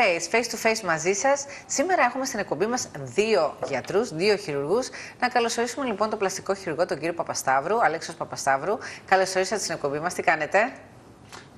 face, face to face μαζί σας. Σήμερα έχουμε στην εκπομπή μας δύο γιατρούς, δύο χειρουργούς. Να καλωσορίσουμε λοιπόν τον πλαστικό χειρουργό, τον κύριο Παπασταύρου, Αλέξο Παπασταύρου. Καλώ ορίσατε στην εκπομπή μας. Τι κάνετε;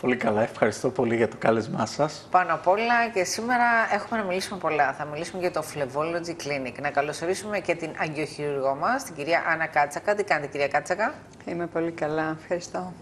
Πολύ καλά, ευχαριστώ πολύ για το κάλεσμά σας. Πάνω απ' όλα και σήμερα έχουμε να μιλήσουμε πολλά. Θα μιλήσουμε για το Flevology Clinic. Να καλωσορίσουμε και την αγκιοχειρουργό μας, την κυρία Άννα Κάτσακα. Τι κάνετε, κυρία Κάτσακα; Είμαι πολύ καλά, ευχαριστώ.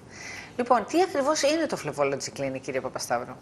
Λοιπόν, τι ακριβώς είναι το Flevology Clinic, κύριε Παπασταύρου;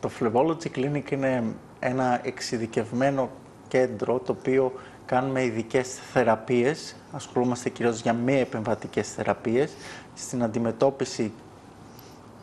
Το Flevology Clinic είναι ένα εξειδικευμένο κέντρο το οποίο κάνουμε ειδικές θεραπείες. Ασχολούμαστε κυρίως για μη επεμβατικές θεραπείες στην αντιμετώπιση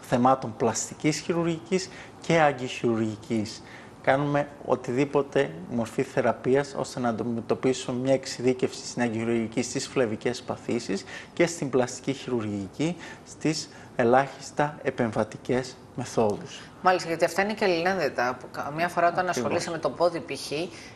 θεμάτων πλαστικής χειρουργικής και αγκυχειρουργικής. Κάνουμε οτιδήποτε μορφή θεραπείας ώστε να αντιμετωπίσουμε μια εξειδίκευση στην αγκυχειρουργική στις φλεβικές παθήσεις και στην πλαστική χειρουργική στις ελάχιστα επεμβατικές μεθόδους. Μάλιστα, γιατί αυτά είναι και αλληλένδετα. Μία φορά όταν ασχολείσαι με το πόδι π.χ.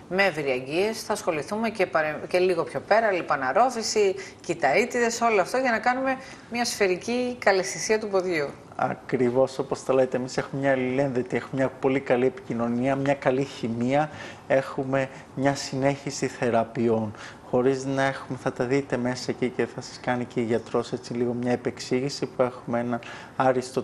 με ευρυαγγείες θα ασχοληθούμε και, και λίγο πιο πέρα, λιπαναρόφηση, κυταρίτιδες, όλο αυτό για να κάνουμε μια σφαιρική καλαισθησία του ποδιού. Ακριβώς όπως το λέτε, εμείς έχουμε μια αλληλένδετη, έχουμε μια πολύ καλή επικοινωνία, μια καλή χημεία, έχουμε μια συνέχιση θεραπείων. Χωρίς να έχουμε, θα τα δείτε μέσα εκεί και θα σας κάνει και η γιατρός έτσι λίγο μια επεξήγηση που έχουμε ένα άριστο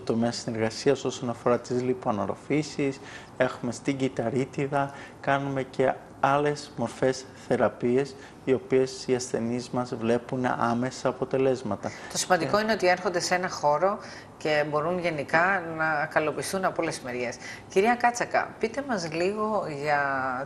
τομέα συνεργασίας όσον αφορά τις λιποανορροφήσει, έχουμε στην κυταρίτιδα, κάνουμε και άλλες μορφές θεραπείες οι οποίες οι ασθενείς μας βλέπουν άμεσα αποτελέσματα. Το σημαντικό είναι ότι έρχονται σε ένα χώρο και μπορούν γενικά να καλοπιστούν από όλες τις μεριές. Κυρία Κάτσακα, πείτε μας λίγο για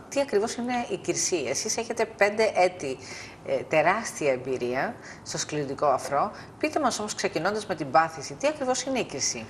τι ακριβώς είναι η κυρσή. Εσείς έχετε πέντε έτη ε, τεράστια εμπειρία στο σκληρικό αφρό. Πείτε μας όμως ξεκινώντας με την πάθηση, τι ακριβώς είναι η κυρσή;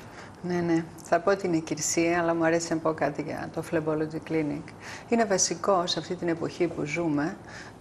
Ναι, ναι. Θα πω την εκκλησία, αλλά μου αρέσει να πω κάτι για το Flebology Clinic. Είναι βασικό σε αυτή την εποχή που ζούμε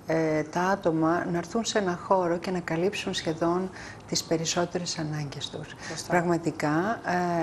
ε, τα άτομα να έρθουν σε ένα χώρο και να καλύψουν σχεδόν τις περισσότερες ανάγκες τους. Πραγματικά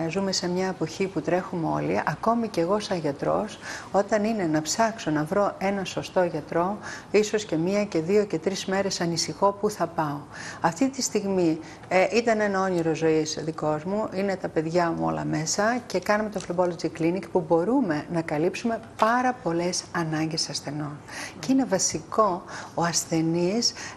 ε, ζούμε σε μια εποχή που τρέχουμε όλοι, ακόμη και εγώ σαν γιατρός, όταν είναι να ψάξω να βρω ένα σωστό γιατρό, ίσως και μία και δύο και τρεις μέρες ανησυχώ που θα πάω. Αυτή τη στιγμή ε, ήταν ένα όνειρο ζωής δικός μου, είναι τα παιδιά μου όλα μέσα και κάνουμε το Flebology Clinic που μπορούμε να καλύψουμε πάρα πολλές ανάγκες ασθενών. Και είναι βασικό ο ασθενής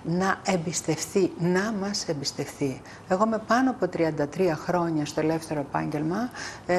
να εμπιστευτεί, να μας εμπιστευτεί εγώ είμαι πάνω από 33 χρόνια στο ελεύθερο επάγγελμα. Ε,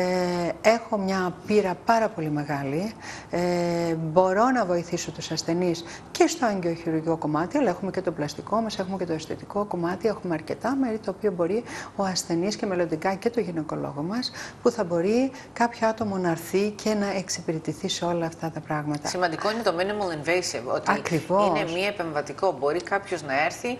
έχω μια πείρα πάρα πολύ μεγάλη. Ε, μπορώ να βοηθήσω τους ασθενείς και στο αγκαιοχειρουργικό κομμάτι, αλλά έχουμε και το πλαστικό μας, έχουμε και το αισθητικό κομμάτι, έχουμε αρκετά μέρη το οποίο μπορεί ο ασθενής και μελλοντικά και το γυναικολόγο μας, που θα μπορεί κάποιο άτομο να έρθει και να εξυπηρετηθεί σε όλα αυτά τα πράγματα. Σημαντικό είναι το minimal invasive, ότι Ακριβώς. είναι μη επεμβατικό. Μπορεί κάποιος να έρθει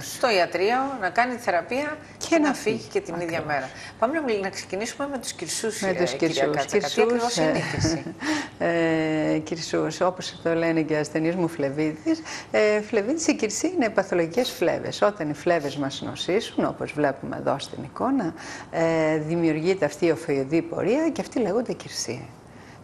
στο ιατρείο, να κάνει τη θεραπεία και, και να, φύγει και την ίδια μέρα. Πάμε να, ξεκινήσουμε με τους κυρσούς, με τους ε, κυρία Κάτσα. Τι ακριβώς είναι η κυρσή. Ε, κυρσούς, όπως το λένε και οι ασθενείς μου φλεβίδης. Ε, φλεβίδης, η κυρσή είναι παθολογικές φλέβες. Όταν οι φλέβες μας νοσήσουν, όπως βλέπουμε εδώ στην εικόνα, ε, δημιουργείται αυτή η οφειοδή πορεία και αυτή λέγονται κυρσή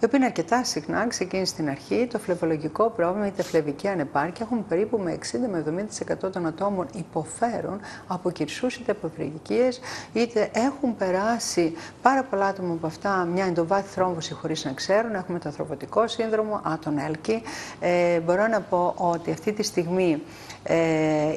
η οποία είναι αρκετά συχνά, ξεκίνησε στην αρχή, το φλεβολογικό πρόβλημα, είτε φλεβική ανεπάρκεια, έχουν περίπου με 60 με 70% των ατόμων υποφέρουν από κυρσούς είτε από ευρυγικές, είτε έχουν περάσει πάρα πολλά άτομα από αυτά μια εντοβάθη θρόμβωση χωρίς να ξέρουν, έχουμε το ανθρωποτικό σύνδρομο, άτον έλκη. Ε, μπορώ να πω ότι αυτή τη στιγμή ε,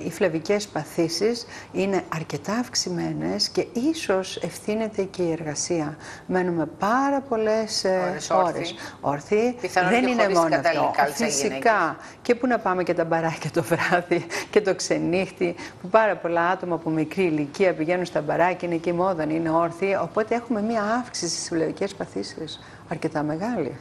οι φλεβικές παθήσεις είναι αρκετά αυξημένες και ίσως ευθύνεται και η εργασία. Μένουμε πάρα πολλές ε, ώρες όρθιοι. Δεν είναι μόνο αυτό. Φυσικά. Και πού να πάμε και τα μπαράκια το βράδυ και το ξενύχτη που πάρα πολλά άτομα από μικρή ηλικία πηγαίνουν στα μπαράκια, είναι και η μόδα, είναι όρθιοι. Οπότε έχουμε μία αύξηση στις φλεβικές παθήσεις αρκετά μεγάλη.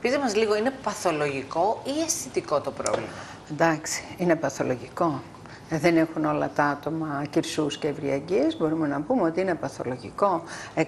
Πείτε μας λίγο, είναι παθολογικό ή αισθητικό το πρόβλημα; Εντάξει, είναι παθολογικό. Ε, δεν έχουν όλα τα άτομα κυρσούς και ευρυαγγείες, μπορούμε να πούμε ότι είναι παθολογικό 100%.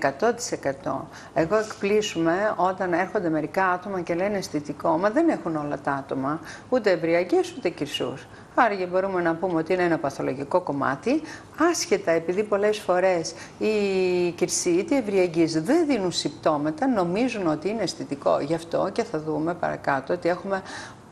Εγώ εκπλήσουμε όταν έρχονται μερικά άτομα και λένε αισθητικό, μα δεν έχουν όλα τα άτομα ούτε ευρυαγγείες ούτε κυρσούς. Άρα μπορούμε να πούμε ότι είναι ένα παθολογικό κομμάτι, άσχετα επειδή πολλές φορές οι κυρσοί είτε οι δεν δίνουν συμπτώματα, νομίζουν ότι είναι αισθητικό. Γι' αυτό και θα δούμε παρακάτω ότι έχουμε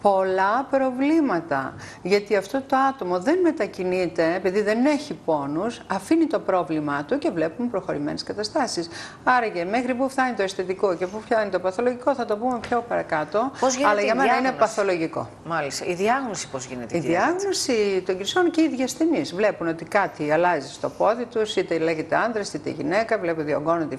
πολλά προβλήματα. Γιατί αυτό το άτομο δεν μετακινείται, επειδή δεν έχει πόνους, αφήνει το πρόβλημά του και βλέπουμε προχωρημένες καταστάσεις. Άρα και μέχρι που φτάνει το αισθητικό και που φτάνει το παθολογικό θα το πούμε πιο παρακάτω. Πώς γίνεται αλλά για η μένα είναι διάγνωση; παθολογικό. Μάλιστα. Η διάγνωση πώς γίνεται. Η κυρία Κάτσα; διάγνωση των κρυσών και οι ίδιοι ασθενείς βλέπουν ότι κάτι αλλάζει στο πόδι τους, είτε λέγεται άντρας είτε γυναίκα, βλέπουν διωγγώνονται οι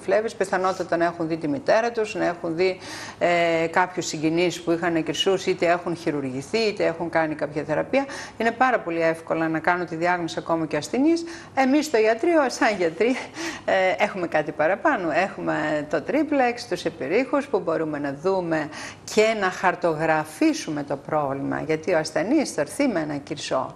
φλέβες, πιθανότατα να έχουν δει τη μητέρα τους, να έχουν δει ε, κάποιους συγγενείς που είχαν κρυσούς, είτε έχουν χειρουργηθεί, είτε έχουν κάνει κάποια θεραπεία. Είναι πάρα πολύ εύκολα να κάνουν τη διάγνωση ακόμα και ασθενείς. Εμείς στο ιατρείο, σαν γιατροί, ε, έχουμε κάτι παραπάνω. Έχουμε το τρίπλεξ, τους επιρρήχους που μπορούμε να δούμε και να χαρτογραφήσουμε το πρόβλημα. Γιατί ο ασθενής θα έρθει με ένα κυρσό.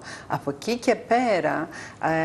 Από εκεί και πέρα,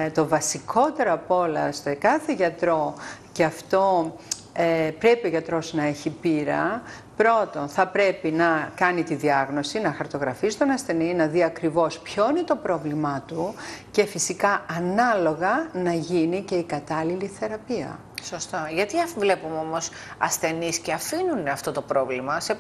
ε, το βασικότερο απ' όλα στο κάθε γιατρό και αυτό ε, πρέπει ο γιατρός να έχει πείρα. Πρώτον, θα πρέπει να κάνει τη διάγνωση, να χαρτογραφήσει τον ασθενή, να δει ακριβώς ποιο είναι το πρόβλημά του και φυσικά ανάλογα να γίνει και η κατάλληλη θεραπεία. Σωστά. Γιατί αφ- βλέπουμε όμως ασθενείς και αφήνουν αυτό το πρόβλημα σε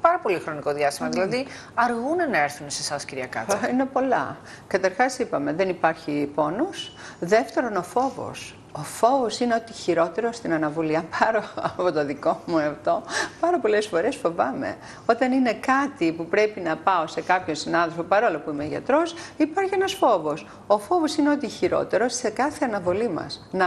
πάρα πολύ χρονικό διάστημα. Δηλαδή, αργούν να έρθουν σε εσάς, κυρία Κάτσα. Είναι πολλά. Καταρχάς είπαμε, δεν υπάρχει πόνος. Δεύτερον, ο φόβος. Ο φόβος είναι ότι χειρότερο στην αναβολή. Αν πάρω από το δικό μου αυτό, πάρα πολλές φορές φοβάμαι. Όταν είναι κάτι που πρέπει να πάω σε κάποιον συνάδελφο, παρόλο που είμαι γιατρός, υπάρχει ένας φόβος. Ο φόβος είναι ότι χειρότερο σε κάθε αναβολή μας. Να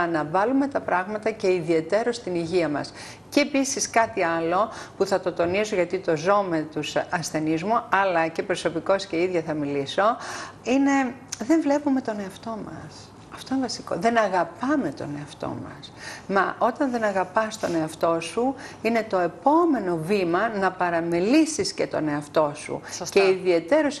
αναβάλουμε τα πράγματα και ιδιαίτερο στην υγεία μας. Και επίσης κάτι άλλο που θα το τονίσω γιατί το ζω με τους ασθενείς μου, αλλά και προσωπικώς και ίδια θα μιλήσω, είναι δεν βλέπουμε τον εαυτό μας. Αυτό είναι βασικό. Δεν αγαπάμε τον εαυτό μας. Μα όταν δεν αγαπάς τον εαυτό σου, είναι το επόμενο βήμα να παραμελήσεις και τον εαυτό σου. Σωστά. Και ιδιαίτερως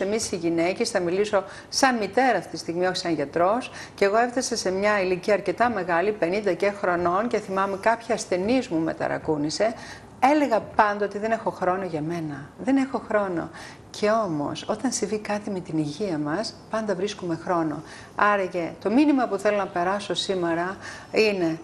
εμείς οι γυναίκες, θα μιλήσω σαν μητέρα αυτή τη στιγμή, όχι σαν γιατρός, και εγώ έφτασα σε μια ηλικία αρκετά μεγάλη, 50 και χρονών, και θυμάμαι κάποια ασθενής μου με ταρακούνησε, Έλεγα πάντοτε ότι δεν έχω χρόνο για μένα. Δεν έχω χρόνο. Και όμως, όταν συμβεί κάτι με την υγεία μας, πάντα βρίσκουμε χρόνο. Άραγε, το μήνυμα που θέλω να περάσω σήμερα είναι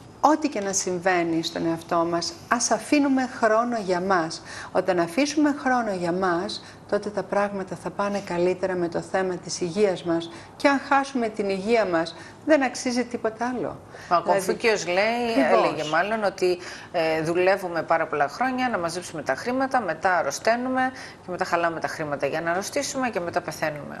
ό,τι και να συμβαίνει στον εαυτό μας, ας αφήνουμε χρόνο για μας. Όταν αφήσουμε χρόνο για μας, τότε τα πράγματα θα πάνε καλύτερα με το θέμα της υγείας μας. Και αν χάσουμε την υγεία μας, δεν αξίζει τίποτα άλλο. Ο Κομφούκιος λέει, Ακριβώς. έλεγε μάλλον ότι ε, δουλεύουμε πάρα πολλά χρόνια να μαζέψουμε τα χρήματα, μετά αρρωσταίνουμε και μετά χαλάμε τα χρήματα για να αρρωστήσουμε και μετά πεθαίνουμε.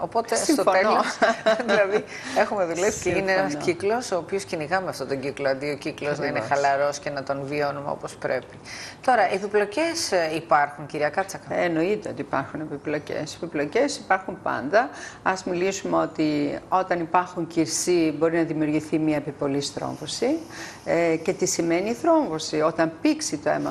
Οπότε στο Συμφωνώ. τέλος, δηλαδή έχουμε δουλέψει και είναι ένας Συμφωνώ. κύκλος ο οποίος κυνηγάμε αυτόν τον κύκλο, αντί ο κύκλος να είναι Ακριβώς. χαλαρός και να τον βιώνουμε όπως πρέπει. Τώρα, επιπλοκές ε, υπάρχουν, κυρία Κάτσακα. Ε, Εννοείται ότι υπάρχουν επιπλοκές. Επιπλοκές υπάρχουν πάντα. Ας μιλήσουμε ότι όταν υπάρχουν κυρσοί μπορεί να δημιουργηθεί μια επιπολή θρόμβωση. Ε, και τι σημαίνει η θρόμβωση; Όταν πήξει το αίμα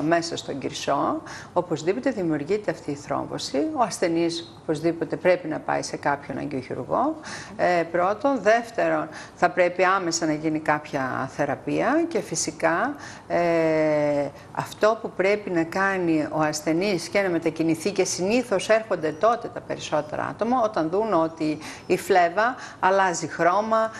μέσα στον κυρσό, οπωσδήποτε δημιουργείται αυτή η θρόμβωση. Ο ασθενής οπωσδήποτε πρέπει να πάει σε κάποιον αγκιοχειρουργό. Ε, πρώτον. Δεύτερον, θα πρέπει άμεσα να γίνει κάποια θεραπεία και φυσικά ε, αυτό που πρέπει να κάνει ο ασθενής και να μετακινηθεί και συνήθως έρχονται τότε τα περισσότερα άτομα όταν δουν ότι η φλέβα αλλάζει χρώμα,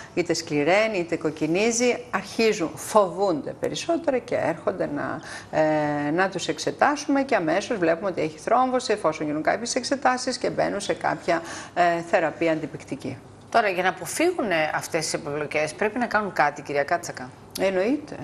είτε σκληραίνει είτε κοκκινίζει, αρχίζουν, φοβούνται περισσότερο και έρχονται να, ε, να τους εξετάσουμε και αμέσως βλέπουμε ότι έχει θρόμβωση εφόσον γίνουν κάποιες εξετάσεις και μπαίνουν σε κάποια ε, θεραπεία αντιπικτική. Τώρα, για να αποφύγουν αυτές τις επιπλοκές πρέπει να κάνουν κάτι, κυρία Κάτσακα. Εννοείται.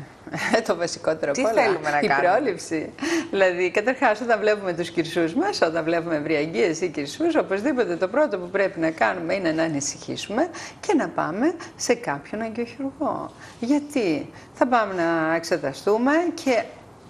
το βασικότερο Τι απ' όλα. θέλουμε να η κάνουμε; πρόληψη. δηλαδή, καταρχάς, όταν βλέπουμε τους κυρσούς μας, όταν βλέπουμε εμβριαγγείε ή κυρσούς, οπωσδήποτε το πρώτο που πρέπει να κάνουμε είναι να ανησυχήσουμε και να πάμε σε κάποιον αγκιοχειρουργό. Γιατί; Θα πάμε να εξεταστούμε και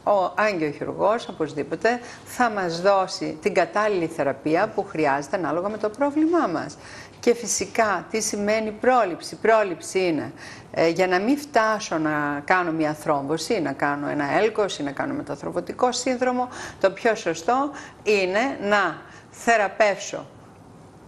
ο άγκιοχειρουργός οπωσδήποτε θα μας δώσει την κατάλληλη θεραπεία που χρειάζεται ανάλογα με το πρόβλημά μας. Και φυσικά τι σημαίνει πρόληψη; Πρόληψη είναι ε, για να μην φτάσω να κάνω μια θρόμβωση, να κάνω ένα έλκος ή να κάνω μεταθρομβωτικό σύνδρομο, το πιο σωστό είναι να θεραπεύσω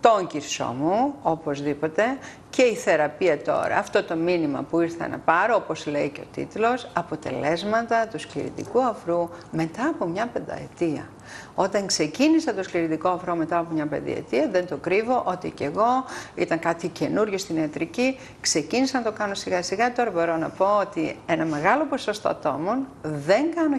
τον κυρσό μου, οπωσδήποτε, Και η θεραπεία τώρα, αυτό το μήνυμα που ήρθα να πάρω, όπως λέει και ο τίτλος, αποτελέσματα του σκληρητικού αφρού μετά από μια πενταετία. Όταν ξεκίνησα το σκληρητικό αφρό μετά από μια πενταετία, δεν το κρύβω ότι και εγώ ήταν κάτι καινούριο στην ιατρική, ξεκίνησα να το κάνω σιγά σιγά, τώρα μπορώ να πω ότι ένα μεγάλο ποσοστό ατόμων δεν κάνω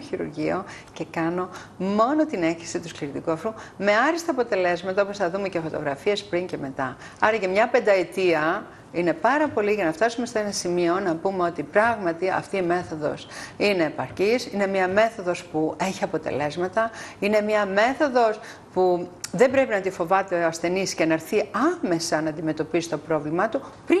χειρουργείο και κάνω μόνο την έκχυση του σκληρητικού αφρού με άριστα αποτελέσματα όπως θα δούμε και φωτογραφίες πριν και μετά. Άρα για μια πενταετία είναι πάρα πολύ για να φτάσουμε σε ένα σημείο να πούμε ότι πράγματι αυτή η μέθοδος είναι επαρκής, είναι μια μέθοδος που έχει αποτελέσματα, είναι μια μέθοδος που δεν πρέπει να τη φοβάται ο ασθενής και να έρθει άμεσα να αντιμετωπίσει το πρόβλημά του πριν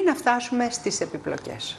να φτάσουμε στις επιπλοκές.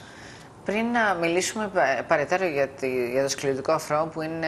Πριν να μιλήσουμε παρετέρω για, για το σκληρωτικό αφρό, που είναι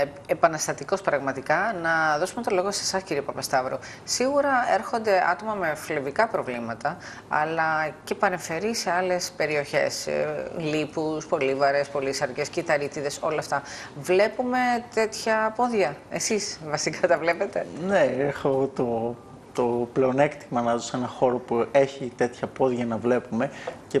επαναστατικός πραγματικά, να δώσουμε το λόγο σε εσάς, κύριε Παπασταύρο. Σίγουρα έρχονται άτομα με φλεβικά προβλήματα, αλλά και παρεμφερεί σε άλλες περιοχές. Ε, Λίπους, πολύβαρες, πολύσαρκε, κυταρίτιδες, όλα αυτά. Βλέπουμε τέτοια πόδια. Εσείς βασικά τα βλέπετε; Ναι, έχω το το πλεονέκτημα να ζω σε ένα χώρο που έχει τέτοια πόδια να βλέπουμε και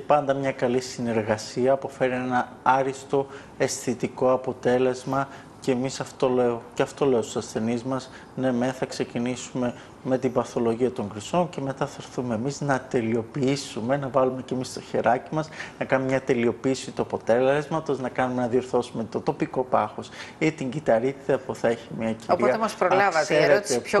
πάντα μια καλή συνεργασία αποφέρει ένα άριστο αισθητικό αποτέλεσμα και εμείς αυτό λέω, και αυτό λέω στους ασθενείς μας, ναι, με θα ξεκινήσουμε με την παθολογία των χρυσών και μετά θα έρθουμε εμείς να τελειοποιήσουμε, να βάλουμε και εμείς το χεράκι μας, να κάνουμε μια τελειοποίηση του αποτέλεσματος, να κάνουμε να διορθώσουμε το τοπικό πάχος ή την κυταρίτιδα που θα έχει μια κυρία. Οπότε μας προλάβατε. Η ερώτηση ποιο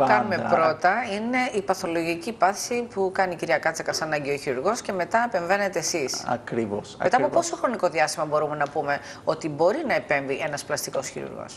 κάνουμε πρώτα είναι η παθολογική πάθηση που κάνει η κυρία Κάτσακα σαν αγκαιοχειρουργός και μετά επεμβαίνετε εσείς. Ακριβώς. Μετά από πόσο χρονικό διάστημα μπορούμε να πούμε ότι μπορεί να επέμβει ένας πλαστικός χειρουργός;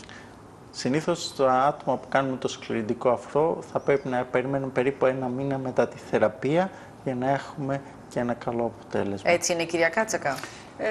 Συνήθως τα άτομα που κάνουν το σκληρητικό αφρό θα πρέπει να περιμένουν περίπου ένα μήνα μετά τη θεραπεία για να έχουμε και ένα καλό αποτέλεσμα. Έτσι είναι κυρία Κάτσακα; Ε,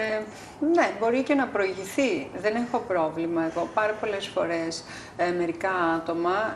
ναι, μπορεί και να προηγηθεί. Δεν έχω πρόβλημα. Εγώ πάρα πολλές φορές ε, μερικά άτομα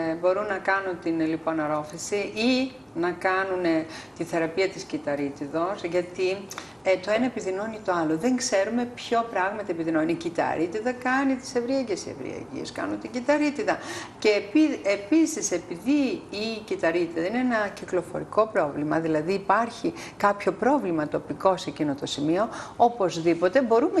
ε, μπορούν να κάνουν την λιποαναρρόφηση ή να κάνουν τη θεραπεία της κυταρίτιδος, γιατί ε, το ένα επιδεινώνει το άλλο. Δεν ξέρουμε ποιο πράγμα επιδεινώνει. Η κυταρίτιδα κάνει τις ευρύγγες, οι ευρύγγες κάνουν την κυταρίτιδα. Και επί, επίσης, επειδή η κυταρίτιδα είναι ένα κυκλοφορικό πρόβλημα, δηλαδή υπάρχει κάποιο πρόβλημα τοπικό σε εκείνο το σημείο, οπωσδήποτε μπορούμε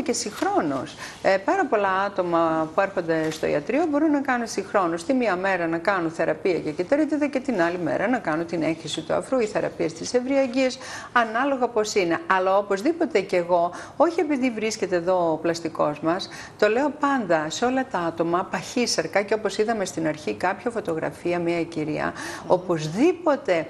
και συγχρόνως. Ε, πάρα πολλά άτομα που έρχονται στο ιατρείο μπορούν να κάνουν συγχρόνως. Τη μία μέρα να κάνουν θεραπεία για κυταρίτιδα και την άλλη μέρα να κάνουν την έκχυση του αφρού ή θεραπεία στις ευρύγγες, ανάλογα πώς είναι. Αλλά οπωσδήποτε και εγώ, όχι επειδή βρίσκεται εδώ ο πλαστικός μας, το λέω πάντα σε όλα τα άτομα, παχύσαρκα και όπως είδαμε στην αρχή κάποια φωτογραφία, μια κυρία, οπωσδήποτε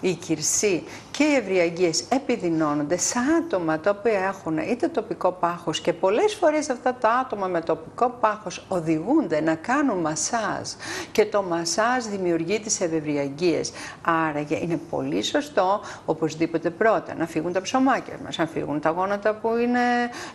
η κυρσή και οι ευρυαγγείες επιδεινώνονται σε άτομα τα οποία έχουν είτε τοπικό πάχος και πολλές φορές αυτά τα άτομα με τοπικό πάχος οδηγούνται να κάνουν μασάζ και το μασάζ δημιουργεί τις ευευρυαγγείες. Άρα είναι πολύ σωστό οπωσδήποτε πρώτα να φύγουν τα ψωμάκια μας, να φύγουν τα γόνατα που, είναι,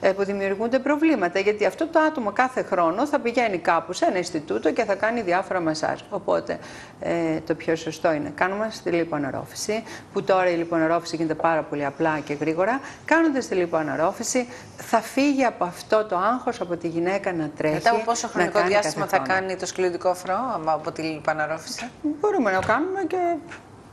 ε, που δημιουργούνται προβλήματα. Γιατί αυτό το άτομο κάθε χρόνο θα πηγαίνει κάπου σε ένα Ινστιτούτο και θα κάνει διάφορα μασάζ. Οπότε ε, το πιο σωστό είναι κάνουμε στη λιποαναρρόφηση, που τώρα η λιποαναρρόφηση γίνεται πάρα πολύ απλά και γρήγορα. Κάνοντας τη λιποαναρρόφηση, θα φύγει από αυτό το άγχος από τη γυναίκα να τρέχει. Μετά από πόσο χρονικό διάστημα θα κάνει το σκληρικό αφρό από τη λιποαναρρόφηση. Μπορούμε να κάνουμε και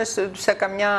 ε, σε καμιά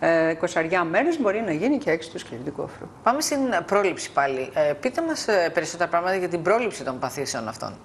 ε, κοσαριά μέρες μπορεί να γίνει και έξι του σκληρικού αφρού. Πάμε στην πρόληψη πάλι. Ε, πείτε μας ε, περισσότερα πράγματα για την πρόληψη των παθήσεων αυτών.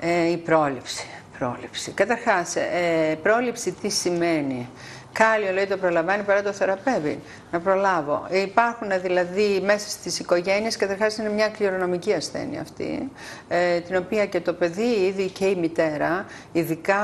Ε, η πρόληψη. Πρόληψη. Καταρχάς, ε, πρόληψη τι σημαίνει; Κάλιο λέει το προλαμβάνει παρά το θεραπεύει. Να προλάβω. Υπάρχουν δηλαδή μέσα στις οικογένειες, καταρχάς είναι μια κληρονομική ασθένεια αυτή, ε, την οποία και το παιδί, ήδη και η μητέρα, ειδικά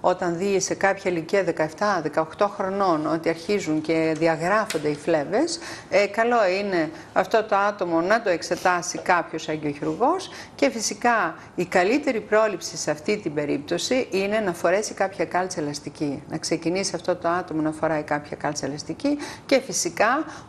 όταν δει σε κάποια ηλικία 17-18 χρονών ότι αρχίζουν και διαγράφονται οι φλέβες, ε, καλό είναι αυτό το άτομο να το εξετάσει κάποιος αγκιοχειρουργό και φυσικά η καλύτερη πρόληψη σε αυτή την περίπτωση είναι να φορέσει κάποια κάλτσα ελαστική. Να ξεκινήσει αυτό το άτομο να φοράει κάποια κάλτσα ελαστική και φυσικά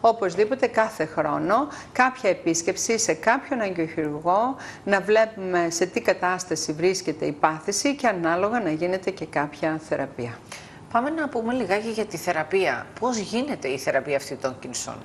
οπωσδήποτε κάθε χρόνο κάποια επίσκεψη σε κάποιον αγκιοχειρουργό να βλέπουμε σε τι κατάσταση βρίσκεται η πάθηση και ανάλογα να γίνεται και κάποια θεραπεία. Πάμε να πούμε λιγάκι για τη θεραπεία. Πώς γίνεται η θεραπεία αυτή των κινησών.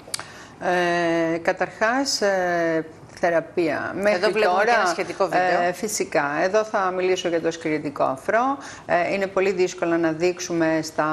Ε, καταρχάς, ε, θεραπεία. Μέχρι Εδώ βλέπουμε τώρα, και ένα σχετικό βίντεο. Ε, φυσικά. Εδώ θα μιλήσω για το σκληρητικό αφρό. Ε, είναι πολύ δύσκολο να δείξουμε στα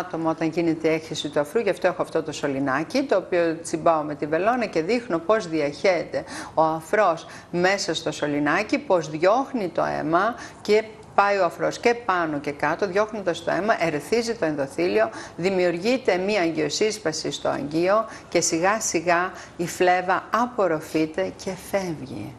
άτομα όταν γίνεται η έκχυση του αφρού. Γι' αυτό έχω αυτό το σωληνάκι, το οποίο τσιμπάω με τη βελόνα και δείχνω πώς διαχέεται ο αφρός μέσα στο σωληνάκι, πώς διώχνει το αίμα και πάει ο αφρός και πάνω και κάτω, διώχνοντας το αίμα, ερεθίζει το ενδοθήλιο, δημιουργείται μία αγγειοσύσπαση στο αγγείο και σιγά σιγά η φλέβα απορροφείται και φεύγει.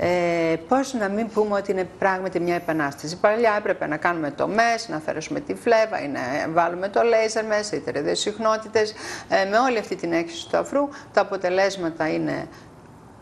Ε, πώς να μην πούμε ότι είναι πράγματι μια επανάσταση. Παλιά έπρεπε να κάνουμε το ΜΕΣ, να αφαιρέσουμε τη φλέβα ή να βάλουμε το λέιζερ μέσα, οι τερεδές συχνότητες. Ε, με όλη αυτή την έκθεση του αφρού τα αποτελέσματα είναι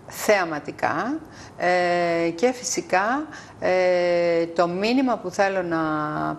θεαματικά ε, και φυσικά ε, το μήνυμα που θέλω να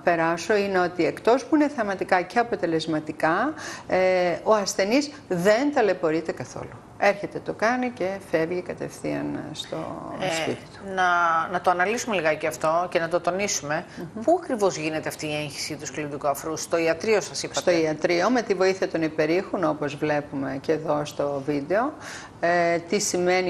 περάσω είναι ότι εκτός που είναι θεαματικά και αποτελεσματικά ε, ο ασθενής δεν ταλαιπωρείται καθόλου. Έρχεται, το κάνει και φεύγει κατευθείαν στο Ε, σπίτι του. να, να το αναλύσουμε λιγάκι αυτό και να το τονίσουμε. Πού ακριβώς γίνεται αυτή η έγχυση του σκληρικού αφρού, στο ιατρείο σας είπατε. Στο ιατρείο με τη βοήθεια των υπερήχων όπως βλέπουμε και εδώ στο βίντεο. Ε, τι σημαίνει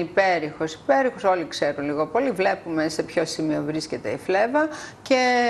υπέρηχος; Υπέρηχος όλοι ξέρουν λίγο πολύ. Βλέπουμε σε ποιο σημείο βρίσκεται η φλέβα και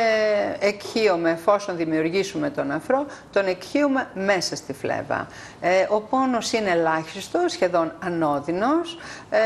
εκχύουμε εφόσον δημιουργήσουμε τον αφρό, τον εκχύουμε μέσα στη φλέβα. Ε, ο πόνος είναι ελάχιστος, σχεδόν ανώδυνος. Ε,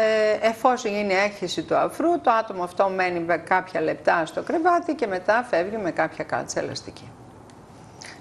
εφόσον γίνει έκχυση του αφρού, το άτομο αυτό μένει με κάποια λεπτά στο κρεβάτι και μετά φεύγει με κάποια κάλτσα ελαστική.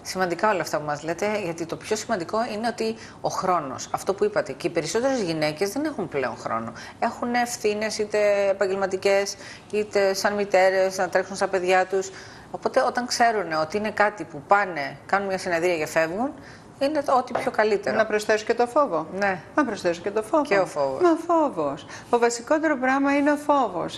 Σημαντικά όλα αυτά που μας λέτε, γιατί το πιο σημαντικό είναι ότι ο χρόνος, αυτό που είπατε, και οι περισσότερες γυναίκες δεν έχουν πλέον χρόνο. Έχουν ευθύνες είτε επαγγελματικές, είτε σαν μητέρες, να τρέξουν στα παιδιά τους. Οπότε όταν ξέρουν ότι είναι κάτι που πάνε, κάνουν μια συνεδρία και φεύγουν, είναι το ό,τι πιο καλύτερο. Να προσθέσω και το φόβο. Ναι. Να προσθέσω και το φόβο. Και ο φόβος. Μα φόβος. Το βασικότερο πράγμα είναι ο φόβος.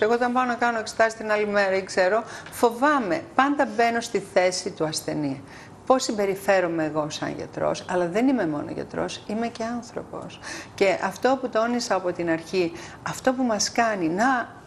Εγώ όταν πάω να κάνω εξετάσεις την άλλη μέρα ή ξέρω, φοβάμαι. Πάντα μπαίνω στη θέση του ασθενή. Πώς συμπεριφέρομαι εγώ σαν γιατρός, αλλά δεν είμαι μόνο γιατρός, είμαι και άνθρωπος. Και αυτό που τόνισα από την αρχή, αυτό που μας κάνει να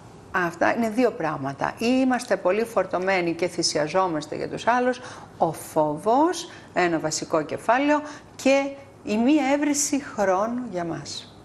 Αυτά είναι δύο πράγματα. Ή είμαστε πολύ φορτωμένοι και θυσιαζόμαστε για τους άλλους, ο φόβος, ένα βασικό κεφάλαιο και η μία έβριση χρόνου για μας.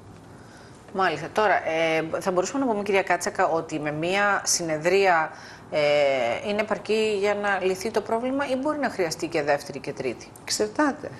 Μάλιστα. Τώρα, ε, θα μπορούσαμε να πούμε, κυρία Κάτσακα, ότι με μία συνεδρία ε, είναι επαρκή για να λυθεί το πρόβλημα ή μπορεί να χρειαστεί και δεύτερη και τρίτη; Εξαρτάται.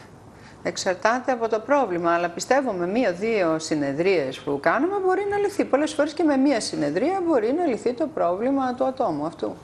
Εξαρτάται από το πρόβλημα, αλλά πιστεύω με μία-δύο συνεδρίες που κάνουμε μπορεί να λυθεί. Πολλές φορές και με μία συνεδρία μπορεί να λυθεί το πρόβλημα του ατόμου αυτού.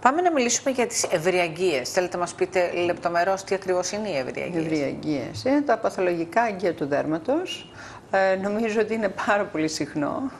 Πάμε να μιλήσουμε για τις ευριαγγείες. Θέλετε να μας πείτε λεπτομερώς τι ακριβώς είναι οι ευριαγγείες; Ευρυαγγείες. Είναι τα παθολογικά αγγεία του δέρματος. Ε, νομίζω ότι είναι πάρα πολύ συχνό.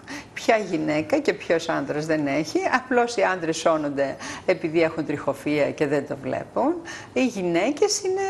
Ποια γυναίκα και ποιος άντρας δεν έχει. Απλώς οι άντρες σώνονται επειδή έχουν τριχοφία και δεν το βλέπουν. Οι γυναίκες είναι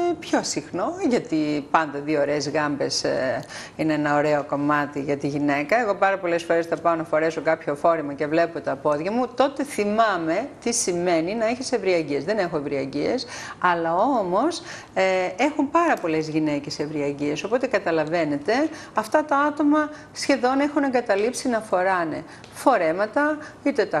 πιο συχνό, γιατί πάντα δύο ωραίες γάμπες ε, είναι ένα ωραίο κομμάτι για τη γυναίκα. Εγώ πάρα πολλές φορές θα πάω να φορέσω κάποιο φόρεμα και βλέπω τα πόδια μου, τότε θυμάμαι τι σημαίνει να έχεις ευριαγγείες. Δεν έχω ευριαγγείες, αλλά όμως ε, έχουν πάρα πολλές γυναίκες ευριαγγείες, οπότε καταλαβαίνετε, αυτά τα άτομα σχεδόν έχουν εγκαταλείψει να φοράνε φορέματα, είτε τα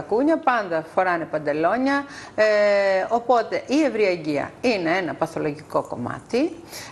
κούνια, πάντα φοράνε παντελόνια. Ε, οπότε η ευρυαγγεία είναι ένα παθολογικό κομμάτι,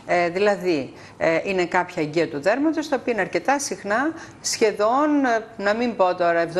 ε, δηλαδή ε, είναι κάποια αγγεία του δέρματος, τα οποία είναι αρκετά συχνά, σχεδόν, ε, να μην πω τώρα 70-80%,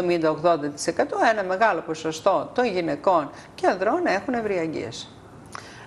ένα μεγάλο ποσοστό των γυναικών και ανδρών έχουν ευρυαγγείες.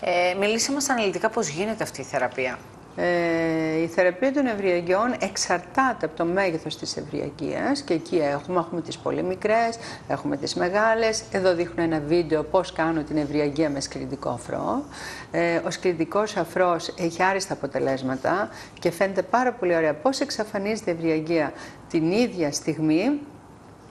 Ε, μιλήσε μας αναλυτικά πώς γίνεται αυτή η θεραπεία. Ε, η θεραπεία των ευρυαγγειών εξαρτάται από το μέγεθος της ευρυαγγείας και εκεί έχουμε, έχουμε τις πολύ μικρές, έχουμε τις μεγάλες. Εδώ δείχνω ένα βίντεο πώς κάνω την ευρυαγγεία με σκληρητικό αφρό. Ε, ο σκληρητικός αφρός έχει άριστα αποτελέσματα και φαίνεται πάρα πολύ ωραία πώς εξαφανίζεται η ευρυαγγεία την ίδια στιγμή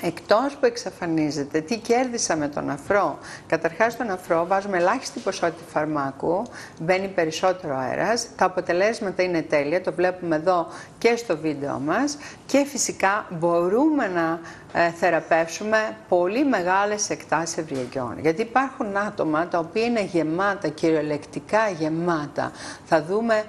Εκτός που εξαφανίζεται, τι κέρδισα με τον αφρό. Καταρχάς στον αφρό βάζουμε ελάχιστη ποσότητα φαρμάκου, μπαίνει περισσότερο αέρας, τα αποτελέσματα είναι τέλεια, το βλέπουμε εδώ και στο βίντεο μας και φυσικά μπορούμε να ε, θεραπεύσουμε πολύ μεγάλες εκτάσεις ευρυαγγιών. Γιατί υπάρχουν άτομα τα οποία είναι γεμάτα, κυριολεκτικά γεμάτα. Θα δούμε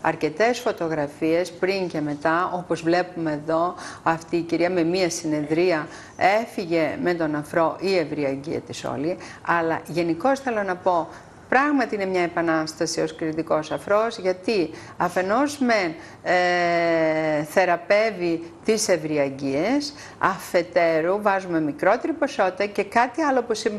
αρκετές φωτογραφίες πριν και μετά, όπως βλέπουμε εδώ, αυτή η κυρία με μία συνεδρία έφυγε με τον αφρό η ευρυαγγεία της όλη. Αλλά γενικώς θέλω να πω, Πράγματι είναι μια επανάσταση ως κριτικός αφρός, γιατί αφενός με ε, θεραπεύει τις ευρυαγγείες, αφετέρου βάζουμε μικρότερη ποσότητα και κάτι άλλο που είμαι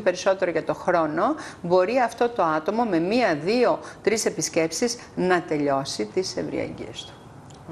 περισσότερο για το χρόνο, μπορεί αυτό το άτομο με μία, δύο, τρεις επισκέψεις να τελειώσει τις ευρυαγγείες του.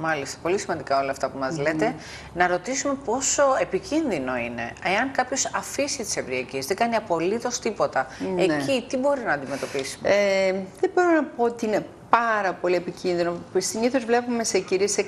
Μάλιστα, πολύ σημαντικά όλα αυτά που μας λέτε. Να ρωτήσουμε πόσο επικίνδυνο είναι. Εάν κάποιος αφήσει τις ευρυακίες, δεν κάνει απολύτως τίποτα, Ναι. εκεί τι μπορεί να αντιμετωπίσουμε. Ε, δεν μπορώ να πω ότι είναι πάρα πολύ επικίνδυνο. Συνήθως βλέπουμε σε κυρίες 60-65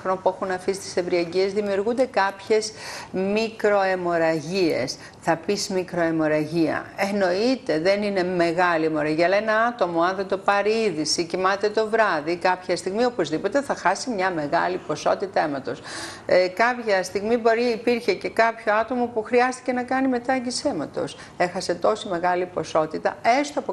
χρόνων που έχουν αφήσει τις ευρυαγγείε δημιουργούνται κάποιες μικροαιμορραγίες. Θα πεις μικροαιμορραγία. Εννοείται, δεν είναι μεγάλη αιμορραγία, αλλά ένα άτομο, αν δεν το πάρει είδηση, κοιμάται το βράδυ, κάποια στιγμή οπωσδήποτε θα χάσει μια μεγάλη ποσότητα αίματος. Ε, κάποια στιγμή μπορεί υπήρχε και κάποιο άτομο που χρειάστηκε να κάνει μετάγγιση αίματος. Έχασε τόση μεγάλη ποσότητα, έστω από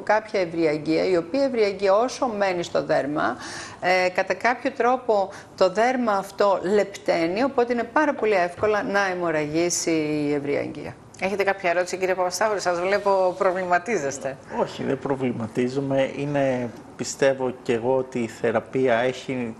κάποια ευρυαγγεία, η οποία ευρυαγγεία όσο μένει στο δέρμα, ε, κατά κάποιο τρόπο το δέρμα αυτό λεπταίνει, οπότε είναι πάρα πολύ εύκολα να αιμορραγήσει η ευρυαγγεία. Έχετε κάποια ερώτηση κύριε Παπασταύρου, σας βλέπω προβληματίζεστε. Όχι, δεν προβληματίζομαι. Είναι, πιστεύω και εγώ ότι η θεραπεία έχει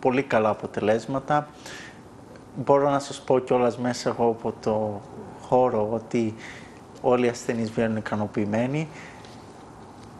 πολύ καλά αποτελέσματα. Μπορώ να σας πω κιόλας μέσα εγώ από το χώρο ότι όλοι οι ασθενείς βγαίνουν ικανοποιημένοι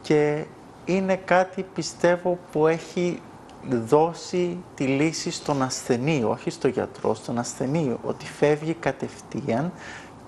και είναι κάτι πιστεύω που έχει δώσει τη λύση στον ασθενή, όχι στο γιατρό, στον ασθενή, ότι φεύγει κατευθείαν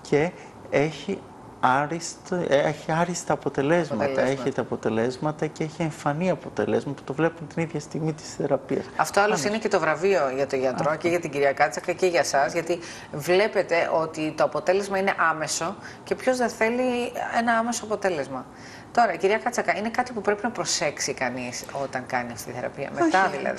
και έχει άριστο, έχει άριστα αποτελέσματα. Αποτελέσματα. Έχει τα αποτελέσματα και έχει εμφανή αποτελέσματα που το βλέπουν την ίδια στιγμή της θεραπείας. Αυτό άλλωστε είναι και το βραβείο για τον γιατρό και για την κυρία Κάτσακα και για σας, γιατί βλέπετε ότι το αποτέλεσμα είναι άμεσο και ποιος δεν θέλει ένα άμεσο αποτέλεσμα. Τώρα, κυρία Κάτσακα, είναι κάτι που πρέπει να προσέξει κανείς όταν κάνει αυτή τη θεραπεία, μετά Όχι, δηλαδή.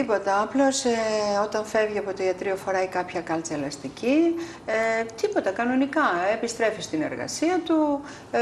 τίποτα. Απλώς ε, όταν φεύγει από το ιατρείο φοράει κάποια κάλτσα ελαστική. Ε, τίποτα, κανονικά. Επιστρέφει στην εργασία του, ε,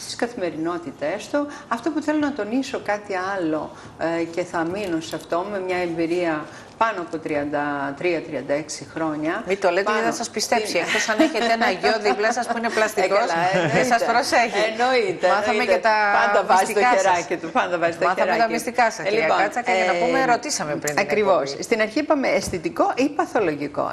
στις καθημερινότητές του. Αυτό που θέλω να τονίσω κάτι άλλο ε, και θα μείνω σε αυτό με μια εμπειρία πάνω από 33-36 χρόνια. Μην το λέτε γιατί Πάνω θα σας πιστέψει, στην- εκτός αν έχετε ένα γιο δίπλα σας που είναι πλαστικός Ε, καλά, και εννοείται. σας προσέχει. Εννοείται. Μάθαμε εννοείται. και τα Πάντα βάζει το μυστικά σας. χεράκι του. Πάντα βάζει το Μάθαμε χεράκι. τα μυστικά σας, κυρία Κάτσακα, για να πούμε, ρωτήσαμε πριν την Ακριβώς. εκπομπή. Στην αρχή είπαμε αισθητικό ή παθολογικό.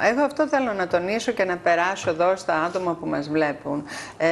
Εγώ αυτό θέλω να τονίσω και να περάσω εδώ στα άτομα που μας βλέπουν. Ε,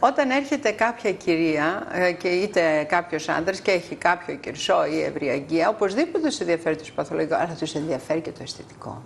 όταν έρχεται κάποια κυρία ε, και είτε κάποιος άντρας και έχει κάποιο κυρσό ή ευρυαγγεία, οπωσδήποτε τους ενδιαφέρει το παθολογικό, αλλά τους ενδιαφέρει και το αισθητικό.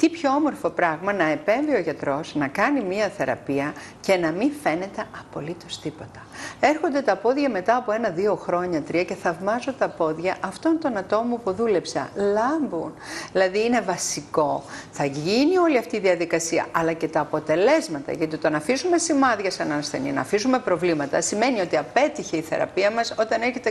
Τι πιο όμορφο πράγμα να επέμβει ο γιατρός να κάνει μία θεραπεία και να μην φαίνεται απολύτως τίποτα. Έρχονται τα πόδια μετά από ένα-δύο χρόνια, τρία και θαυμάζω τα πόδια αυτών των ατόμων που δούλεψα. Λάμπουν. Δηλαδή είναι βασικό. Θα γίνει όλη αυτή η διαδικασία, αλλά και τα αποτελέσματα. Γιατί το να αφήσουμε σημάδια σε έναν ασθενή, να αφήσουμε προβλήματα, σημαίνει ότι απέτυχε η θεραπεία μας όταν έρχεται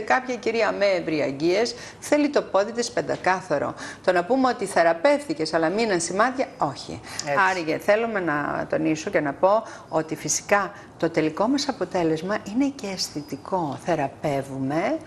κάποια κυρία με ευρυαγγείες, θέλει το πόδι της πεντακάθαρο. Το να πούμε ότι θεραπεύτηκες αλλά μείναν σημάδια, όχι. Έτσι. Άρηγε, θέλουμε να τονίσω και να πω ότι φυσικά το τελικό μας αποτέλεσμα είναι και αισθητικό. Θεραπεύουμε,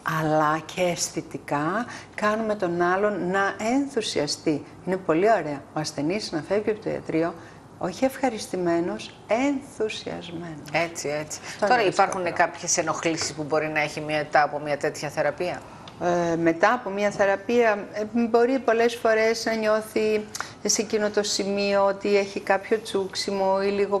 αλλά και αισθητικά κάνουμε τον άλλον να ενθουσιαστεί. Είναι πολύ ωραία ο ασθενής να φεύγει από το ιατρείο όχι ευχαριστημένος, ενθουσιασμένος. Έτσι, έτσι. Αυτό Τώρα είναι υπάρχουν βασικότερο. κάποιες ενοχλήσεις που μπορεί να έχει μετά από μια τέτοια θεραπεία; Ε, μετά από μια θεραπεία ε, μπορεί πολλές φορές να νιώθει σε εκείνο το σημείο ότι έχει κάποιο τσούξιμο ή λίγο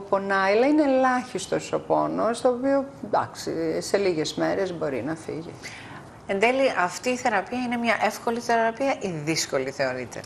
πονάει, αλλά είναι ελάχιστος ο πόνος, το οποίο εντάξει, σε λίγες μέρες μπορεί να φύγει. Εν τέλει, αυτή η θεραπεία είναι μια εύκολη θεραπεία ή δύσκολη θεωρείτε;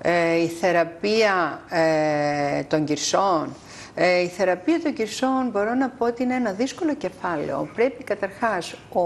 Ε, η θεραπεία ε, των κυρσών. Ε, η θεραπεία των κυρσών μπορώ να πω ότι είναι ένα δύσκολο κεφάλαιο. Πρέπει καταρχάς ο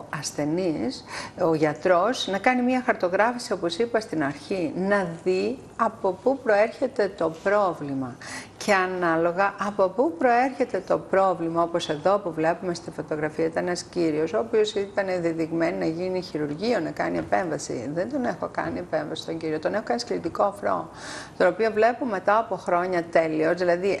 ασθενής, ο γιατρός, να κάνει μια χαρτογράφηση, όπως είπα στην αρχή, να δει από πού προέρχεται το πρόβλημα. Και ανάλογα από πού προέρχεται το πρόβλημα, όπως εδώ που βλέπουμε στη φωτογραφία, ήταν ένας κύριος, ο οποίος ήταν δεδειγμένος να γίνει χειρουργείο, να κάνει επέμβαση. Δεν τον έχω κάνει επέμβαση στον κύριο, τον έχω κάνει σκληρητικό αφρό, τον οποίο βλέπω μετά από χρόνια τέλειο. Δηλαδή,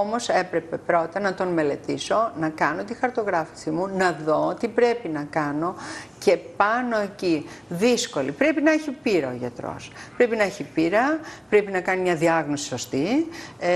όμως έπρεπε πρώτα να τον μελετήσω, να κάνω τη χαρτογράφηση μου, να δω τι πρέπει να κάνω και πάνω εκεί, δύσκολη. Πρέπει να έχει πείρα ο γιατρός. Πρέπει να έχει πείρα, πρέπει να κάνει μια διάγνωση σωστή. Ε,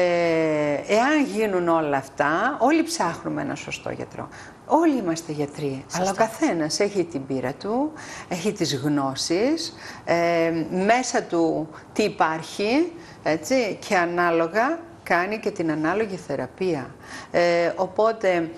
εάν γίνουν όλα αυτά, όλοι ψάχνουμε ένα σωστό γιατρό. Όλοι είμαστε γιατροί, αλλά ο καθένας έχει την πείρα του, έχει τις γνώσεις, ε, μέσα του τι υπάρχει, έτσι, και ανάλογα κάνει και την ανάλογη θεραπεία. Ε, οπότε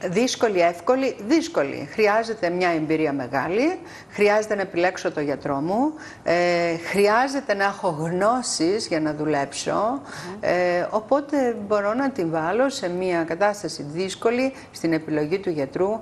δύσκολη, εύκολη, δύσκολη. Χρειάζεται μια εμπειρία μεγάλη, χρειάζεται να επιλέξω το γιατρό μου, ε, χρειάζεται να έχω γνώσεις για να δουλέψω, ε, οπότε μπορώ να την βάλω σε μια κατάσταση δύσκολη στην επιλογή του γιατρού,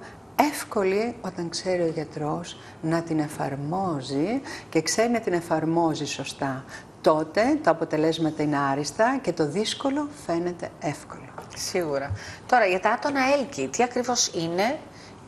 εύκολη όταν ξέρει ο γιατρός να την εφαρμόζει και ξέρει να την εφαρμόζει σωστά. Τότε τα αποτελέσματα είναι άριστα και το δύσκολο φαίνεται εύκολο. Σίγουρα. Τώρα για τα άτονα έλκη, τι ακριβώς είναι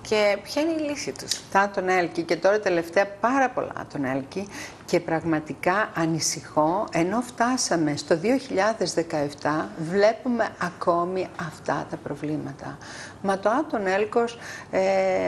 και ποια είναι η λύση τους; Τα άτονα έλκη και τώρα τελευταία πάρα πολλά άτονα έλκη και πραγματικά ανησυχώ, ενώ φτάσαμε στο 2017, βλέπουμε ακόμη αυτά τα προβλήματα. Μα το άτον έλκος, ε,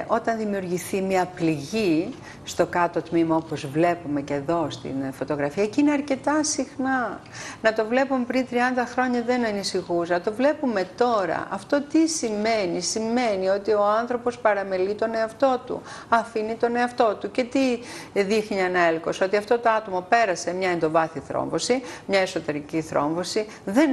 όταν δημιουργηθεί μια πληγή στο κάτω τμήμα, όπως βλέπουμε και εδώ στην φωτογραφία, και είναι αρκετά συχνά. Να το βλέπουμε πριν 30 χρόνια δεν ανησυχούσα. Το βλέπουμε τώρα. Αυτό τι σημαίνει; Σημαίνει ότι ο άνθρωπος παραμελεί τον εαυτό του. Αφήνει τον εαυτό του. Και τι δείχνει ένα έλκος; Ότι αυτό το άτομο πέρασε μια εντοβάθη θρόμβωση, μια εσωτερική θρόμβωση, δεν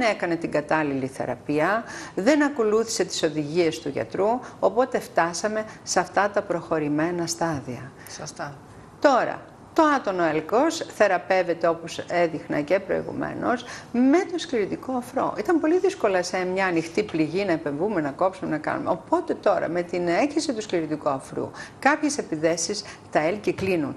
έκανε την κατάλληλη θεραπεία, δεν ακολούθησε τις οδηγίες του γιατρού, οπότε φτάσαμε σε αυτά τα προχωρημένα στάδια. Σωστά. Τώρα, το άτονο έλκος θεραπεύεται όπως έδειχνα και προηγουμένως με το σκληρητικό αφρό. Ήταν πολύ δύσκολα σε μια ανοιχτή πληγή να επεμβούμε, να κόψουμε, να κάνουμε. Οπότε τώρα με την έκχυση του σκληρητικού αφρού κάποιες επιδέσεις τα έλκη κλείνουν.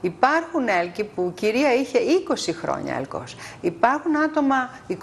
Υπάρχουν έλκη που η κυρία είχε 20 χρόνια έλκος. Υπάρχουν άτομα 25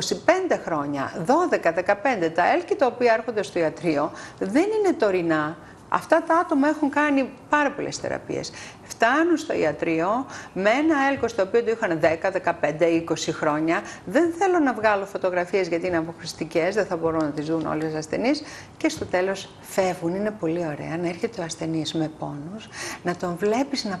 χρόνια, 12-15. Τα έλκη τα οποία έρχονται στο ιατρείο δεν είναι τωρινά. Αυτά τα άτομα έχουν κάνει πάρα πολλές θεραπείες. Φτάνουν στο ιατρείο με ένα έλκος το οποίο το είχαν 10, 15, 20 χρόνια. Δεν θέλω να βγάλω φωτογραφίες γιατί είναι αποχρηστικές, δεν θα μπορούν να τις δουν όλες οι ασθενείς. Και στο τέλος φεύγουν. Είναι πολύ ωραία να έρχεται ο ασθενής με πόνους, να τον βλέπεις να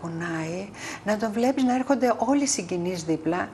πονάει, να τον βλέπεις να έρχονται όλοι οι συγκινείς δίπλα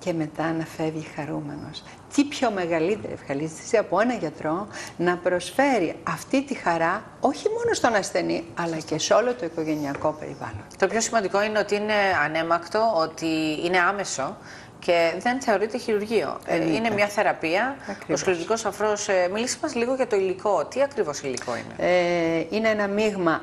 και μετά να φεύγει χαρούμενος. Τι πιο μεγαλύτερη ευχαρίστηση από ένα γιατρό να προσφέρει αυτή τη χαρά όχι μόνο στον ασθενή, αλλά και σε όλο το οικογενειακό περιβάλλον. Το πιο σημαντικό είναι ότι είναι ανέμακτο, ότι είναι άμεσο και δεν θεωρείται χειρουργείο. Ε, είναι μια θεραπεία. Ακριβώς. Ο σκληρητικός αφρός, ε, μιλήστε μας λίγο για το υλικό. Τι ακριβώς υλικό είναι; Ε, είναι ένα μείγμα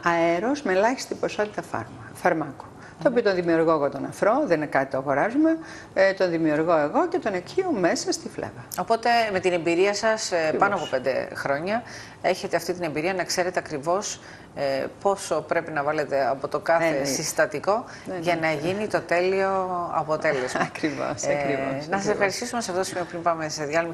αέρος με ελάχιστη ποσότητα φάρμα, φαρμάκου το οποίο τον δημιουργώ εγώ τον αφρό, δεν είναι κάτι το αγοράζουμε, ε, τον δημιουργώ εγώ και τον εκείω μέσα στη φλέβα. Οπότε με την εμπειρία σας ε, πάνω από πέντε χρόνια έχετε αυτή την εμπειρία να ξέρετε ακριβώς ε, πόσο πρέπει να βάλετε από το κάθε ναι, συστατικό για να γίνει το τέλειο αποτέλεσμα. ακριβώς, ε, ακριβώς. Να σας ευχαριστήσουμε σε αυτό το σημείο πριν πάμε σε διάλειμμα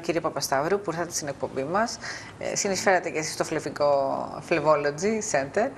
κύριε Παπασταύρου που ήρθατε στην εκπομπή μας. Ε, συνεισφέρατε και εσείς στο φλεβικό Flevology Center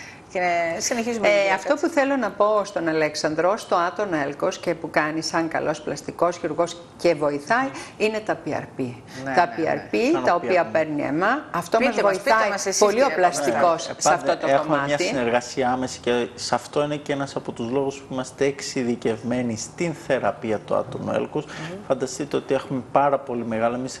και συνεχίζουμε. Ε, αυτό που θέλω να πω στον Αλέξανδρο, στο Άτον Έλκος και που κάνει σαν καλός πλαστικός χειρουργός και βοηθάει, είναι τα PRP. Ναι, τα PRP, ναι, ναι. τα οποία παίρνει αίμα. Αυτό μας βοηθάει πολύ ο πλαστικός σε αυτό το έχουμε κομμάτι. μια συνεργασία άμεση και σε αυτό είναι και ένας από τους λόγους που είμαστε εξειδικευμένοι στην θεραπεία του άτομου έλκους. Φανταστείτε ότι έχουμε πάρα πολύ μεγάλα. Εμείς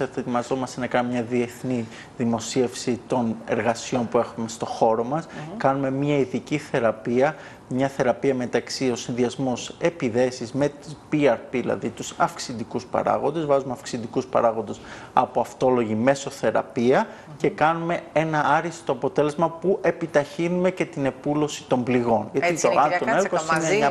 ετοιμαζόμαστε να κάνουμε μια διεθνή δημοσίευση των εργασιών που έχουμε στο χώρο μας. Κάνουμε μια ειδική θεραπεία μια θεραπεία μεταξύ ο συνδυασμός επιδέσει με τις PRP, δηλαδή τους αυξητικούς παράγοντες. Βάζουμε αυξητικούς παράγοντες από αυτόλογη μέσοθεραπεία και κάνουμε ένα άριστο αποτέλεσμα που επιταχύνουμε και την επούλωση των πληγών. Γιατί Έτσι το άτομο είναι μια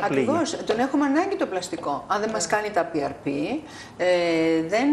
πληγή. Ακριβώς, τον έχουμε ανάγκη το πλαστικό. Αν δεν μας κάνει τα PRP, ε, δεν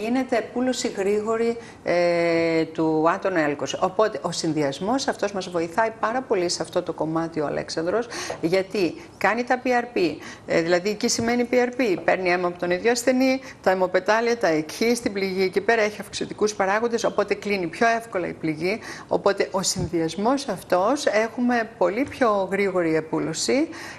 γίνεται επούλωση γρήγορη ε, του άτομου έλκος. Οπότε ο συνδυασμός αυτός μας βοηθάει πάρα πολύ σε αυτό το κομμάτι ο Αλέξανδρος γιατί κάνει τα PRP, ε, δηλαδή εκεί σημαίνει PRP, παίρνει αίμα από τον ίδιο ασθενή, τα αιμοπετάλια, τα εκεί στην πληγή, εκεί πέρα έχει αυξητικούς παράγοντες, οπότε κλείνει πιο εύκολα η πληγή. Οπότε ο συνδυασμός αυτός έχουμε πολύ πιο γρήγορη επούλωση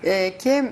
ε, και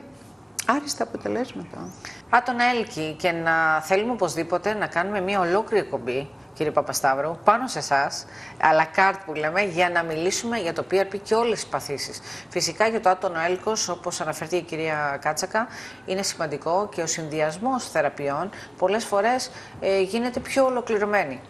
άριστα αποτελέσματα. Άτον έλκη και να θέλουμε οπωσδήποτε να κάνουμε μια ολόκληρη εκπομπή κύριε Παπασταύρου, πάνω σε εσάς, αλλά κάρτ που λέμε, για να μιλήσουμε για το PRP και όλες τις παθήσεις. Φυσικά για το άτονο έλκος, όπως αναφέρθηκε η κυρία Κάτσακα, είναι σημαντικό και ο συνδυασμός θεραπείων πολλές φορές ε, γίνεται πιο ολοκληρωμένη.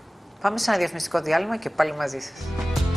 Πάμε σε ένα διαφημιστικό διάλειμμα και πάλι μαζί σας.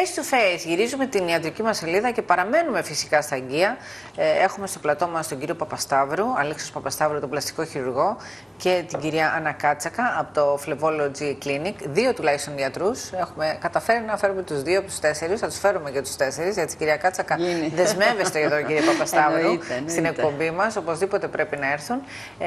Face to face, γυρίζουμε την ιατρική μας σελίδα και παραμένουμε φυσικά στα Αγγεία. Ε, έχουμε στο πλατό μας τον κύριο Παπασταύρου, Αλέξο Παπασταύρου, τον πλαστικό χειρουργό, και την κυρία Άννα Κάτσακα από το Flevology Clinic. Δύο τουλάχιστον ιατρού. Έχουμε καταφέρει να φέρουμε τους δύο από τους τέσσερις. Θα τους φέρουμε και τους τέσσερις. Έτσι, κυρία Κάτσακα, Γίνει. δεσμεύεστε εδώ, κύριε Παπασταύρου, Εννοείται, εννοείται. στην εκπομπή μας. Οπωσδήποτε πρέπει να έρθουν. Ε,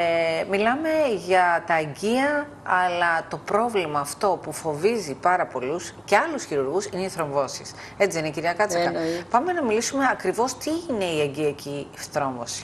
μιλάμε για τα Αγγεία, αλλά το πρόβλημα αυτό που φοβίζει πάρα πολλούς και άλλους χειρουργούς είναι οι θρομβώσει. Έτσι δεν είναι, κυρία Κάτσακα. Εννοείται. Πάμε να μιλήσουμε ακριβώς τι είναι η αγκιακή θρόμβωση.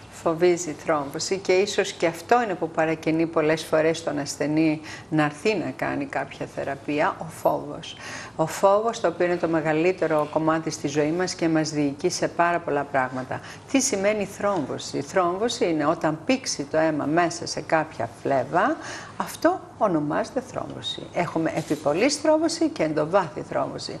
Φοβίζει η θρόμβωση και ίσως και αυτό είναι που παρακινεί πολλές φορές τον ασθενή να έρθει να κάνει κάποια θεραπεία, ο φόβος. Ο φόβος το οποίο είναι το μεγαλύτερο κομμάτι στη ζωή μας και μας διοικεί σε πάρα πολλά πράγματα. Τι σημαίνει θρόμβωση; Η θρόμβωση είναι όταν πήξει το αίμα μέσα σε κάποια φλέβα, αυτό ονομάζεται θρόμβωση. Έχουμε επιπολής θρόμβωση και εντοβάθη θρόμβωση.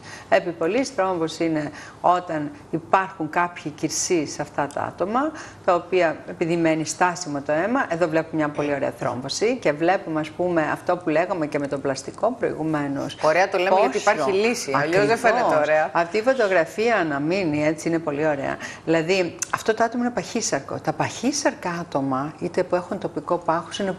Επιπολής θρόμβωση είναι όταν υπάρχουν κάποιοι κυρσοί σε αυτά τα άτομα, τα οποία επειδή μένει στάσιμο το αίμα, εδώ βλέπουμε μια πολύ ωραία θρόμβωση και βλέπουμε ας πούμε αυτό που λέγαμε και με τον πλαστικό προηγουμένως. Ωραία το λέμε Πόσο- γιατί υπάρχει λύση, αλλιώς δεν φαίνεται Ακριβώς. ωραία. Αυτή η φωτογραφία να μείνει έτσι είναι πολύ ωραία. Δηλαδή αυτό το άτομο είναι παχύσαρκο. Τα παχύσαρκα άτομα, είτε που έχουν τοπικό πάχος, είναι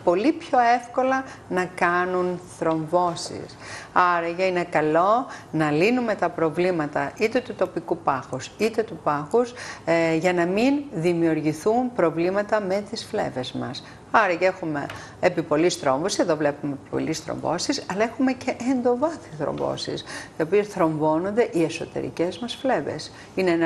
πολύ πιο εύκολα να κάνουν θρομβώσεις. Άρα για είναι καλό να λύνουμε τα προβλήματα είτε του τοπικού πάχους είτε του πάχους ε, για να μην δημιουργηθούν προβλήματα με τις φλέβες μας. Άρα και έχουμε επιπολή θρόμβωση, εδώ βλέπουμε επιπολή θρομβώσεις, αλλά έχουμε και εντοβάθη θρομβώσεις, οι οποίες θρομβώνονται οι εσωτερικές μας φλέβες. Είναι ένα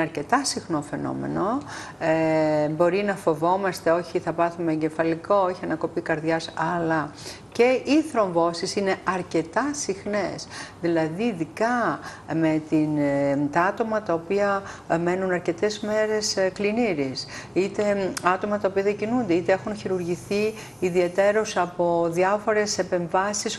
αρκετά συχνό φαινόμενο, ε, μπορεί να φοβόμαστε, όχι θα πάθουμε εγκεφαλικό, όχι ανακοπή καρδιάς, αλλά και οι θρομβώσεις είναι αρκετά συχνές. Δηλαδή, ειδικά με την, ε, τα άτομα τα οποία ε, μένουν αρκετές μέρες ε, κλινήρης, είτε ε, άτομα τα οποία δεν κινούνται, είτε έχουν χειρουργηθεί ιδιαίτερως από διάφορες επεμβάσεις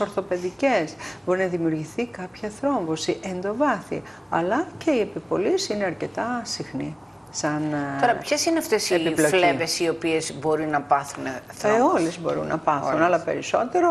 ορθοπαιδικές. Μπορεί να δημιουργηθεί κάποια θρόμβωση εντοβάθη, αλλά και η επιπολής είναι αρκετά συχνή. Σαν, ε, Τώρα, ποιες είναι αυτές οι επιπλοκή; φλέβες οι οποίες μπορεί να πάθουν ε, θρόμβωση. όλες μπορούν να πάθουν, Όλες. αλλά περισσότερο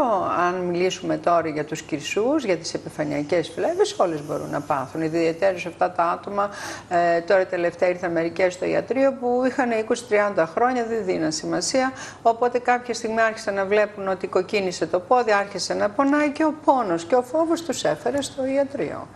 αν μιλήσουμε τώρα για τους κυρσούς, για τις επιφανειακές φλέβες, όλες μπορούν να πάθουν. Ιδιαίτερα σε αυτά τα άτομα, ε, τώρα τελευταία ήρθαν μερικές στο ιατρείο που είχαν 20-30 χρόνια, δεν δίναν σημασία, οπότε κάποια στιγμή άρχισαν να βλέπουν ότι κοκκίνησε το πόδι, άρχισε να πονάει και ο πόνος και ο φόβος τους έφερε στο ιατρείο.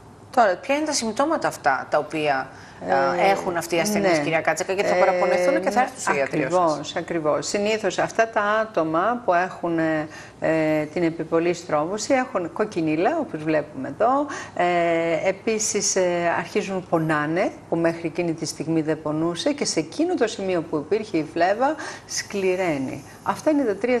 Τώρα, ποια είναι τα συμπτώματα αυτά τα οποία α, Ε, έχουν αυτοί οι ασθενείς, ναι. κυρία Κάτσακα, γιατί θα Ε, παραπονεθούν και θα έρθουν στο ιατρείο σας. Ακριβώς, ακριβώς. Συνήθως αυτά τα άτομα που έχουν ε, ε, την επιπολής στρόμβωση έχουν κοκκινίλα, όπως βλέπουμε εδώ. Ε, επίσης ε, αρχίζουν πονάνε, που μέχρι εκείνη τη στιγμή δεν πονούσε και σε εκείνο το σημείο που υπήρχε η φλέβα σκληραίνει. Αυτά είναι τα τρία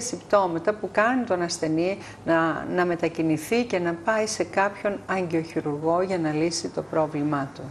συμπτώματα που κάνουν τον ασθενή να, να μετακινηθεί και να πάει σε κάποιον αγκιοχειρουργό για να λύσει το πρόβλημά του.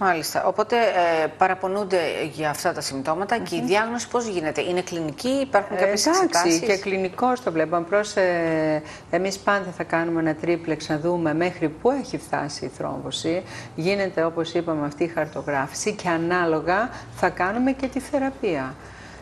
Μάλιστα. Οπότε ε, παραπονούνται για αυτά τα συμπτώματα και η διάγνωση πώς γίνεται. Είναι κλινική, υπάρχουν Ε, κάποιες εντάξει, εξετάσεις; και κλινικός το βλέπουμε. Προς, ε, εμείς πάντα θα κάνουμε ένα τρίπλεξ να δούμε μέχρι πού έχει φτάσει η θρόμβωση. Γίνεται, όπως είπαμε, αυτή η χαρτογράφηση και ανάλογα θα κάνουμε και τη θεραπεία.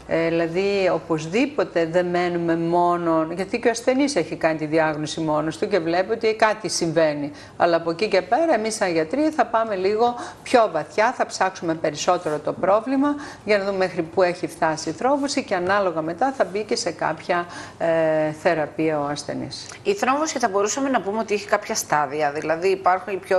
Ε, δηλαδή, οπωσδήποτε δεν μένουμε μόνο. Γιατί και ο ασθενής έχει κάνει τη διάγνωση μόνος του και βλέπει ότι κάτι συμβαίνει. Αλλά από εκεί και πέρα, εμείς, σαν γιατροί, θα πάμε λίγο πιο βαθιά, θα ψάξουμε περισσότερο το πρόβλημα για να δούμε μέχρι πού έχει φτάσει η θρόμβωση και ανάλογα μετά θα μπει και σε κάποια ε, θεραπεία ο ασθενής. Η θρόμβωση θα μπορούσαμε να πούμε ότι έχει κάποια στάδια. Δηλαδή, υπάρχουν η πιο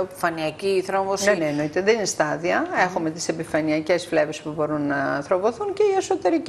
επιφανειακή θρόμβωση. Ναι, ναι, εννοείται. Δεν είναι στάδια. Έχουμε τις επιφανειακές φλέβες που μπορούν να θρομβωθούν και οι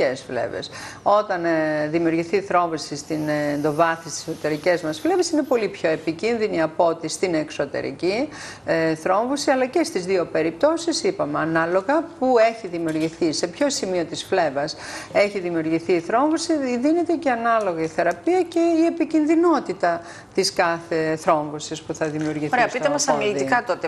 εσωτερικές φλέβες. Όταν ε, δημιουργηθεί θρόμβωση στην ε, εντοβάθηση στις εσωτερικές μας φλέβες, είναι πολύ πιο επικίνδυνη από ότι στην εξωτερική ε, θρόμβωση, αλλά και στις δύο περιπτώσεις, είπαμε, ανάλογα που έχει δημιουργηθεί, σε ποιο σημείο της φλέβας έχει δημιουργηθεί η θρόμβωση, δίνεται και ανάλογα η θεραπεία και η επικινδυνότητα της κάθε θρόμβωσης που θα δημιουργηθεί. Ωραία, στο πείτε μας πόδι. αναλυτικά τότε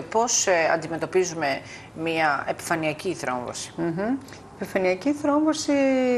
πώς ε, αντιμετωπίζουμε μια επιφανειακή θρόμβωση; Μμμ. Επιφανειακή θρόμβωση,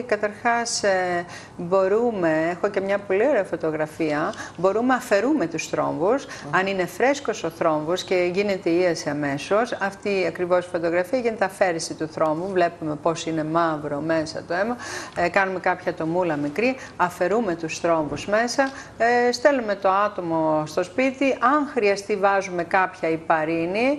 καταρχάς ε, μπορούμε, έχω και μια πολύ ωραία φωτογραφία, μπορούμε να αφαιρούμε τους θρόμβους, αν είναι φρέσκος ο θρόμβος και γίνεται ίαση αμέσως. αυτή ακριβώς η φωτογραφία γίνεται αφαίρεση του θρόμβου, βλέπουμε πώς είναι μαύρο μέσα το αίμα, ε, κάνουμε κάποια τομούλα μικρή, αφαιρούμε τους θρόμβους μέσα, ε, στέλνουμε το άτομο στο σπίτι, αν χρειαστεί βάζουμε κάποια υπαρίνη,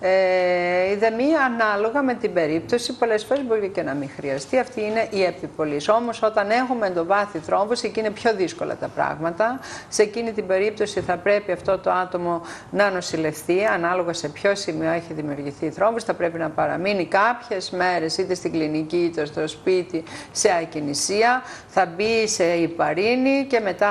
ε, ιδεμία ανάλογα με την περίπτωση, πολλές φορές μπορεί και να μην χρειαστεί. Αυτή είναι η επιπολής. Όμως, όταν έχουμε εντοβάθη θρόμβωση, εκεί είναι πιο δύσκολα τα πράγματα. Σε εκείνη την περίπτωση θα πρέπει αυτό το άτομο να νοσηλευτεί, ανάλογα σε ποιο σημείο έχει δημιουργηθεί η θρόμβωση. Θα πρέπει να παραμείνει κάποιες μέρες είτε στην κλινική είτε στο σπίτι σε ακινησία. Θα μπει σε υπαρίνη και μετά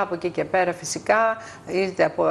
από εκεί και πέρα φυσικά, είτε από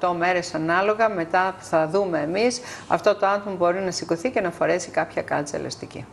7-8 μέρες ανάλογα, μετά θα δούμε εμείς αυτό το άτομο μπορεί να σηκωθεί και να φορέσει κάποια κάλτσα ελαστική.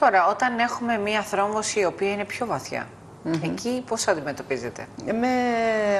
Τώρα, όταν έχουμε μία θρόμβωση η οποία είναι πιο βαθιά, εκεί πώς αντιμετωπίζετε; Με,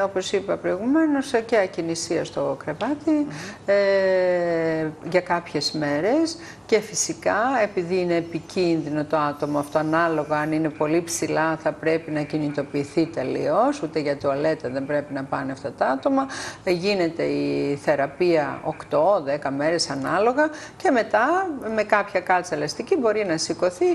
όπως είπα προηγουμένως, και ακινησία στο κρεβάτι ε, για κάποιες μέρες και φυσικά, επειδή είναι επικίνδυνο το άτομο αυτό, ανάλογα αν είναι πολύ ψηλά, θα πρέπει να κινητοποιηθεί τελείως. Ούτε για τουαλέτα δεν πρέπει να πάνε αυτά τα άτομα. Γίνεται η θεραπεία 8-10 μέρες ανάλογα και μετά με κάποια κάλτσα ελαστική μπορεί να σηκωθεί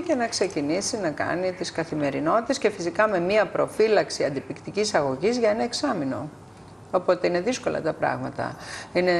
και να ξεκινήσει να κάνει τις καθημερινότητες και φυσικά με μία προφύλαξη αντιπικτικής αγωγής για ένα εξάμεινο. Οπότε είναι δύσκολα τα πράγματα. Είναι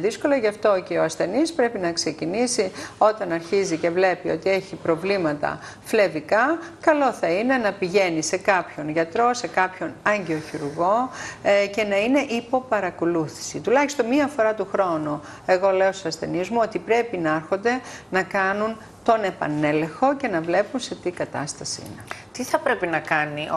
δύσκολα γι' αυτό και ο ασθενής πρέπει να ξεκινήσει όταν αρχίζει και βλέπει ότι έχει προβλήματα φλεβικά, καλό θα είναι να πηγαίνει σε κάποιον γιατρό, σε κάποιον άγγιοχειρουργό ε, και να είναι υποπαρακολούθηση. Τουλάχιστον μία φορά του χρόνου, εγώ λέω στους ασθενείς μου ότι πρέπει να έρχονται να κάνουν τον επανέλεγχο και να βλέπουν σε τι κατάσταση είναι. Τι θα πρέπει να κάνει ο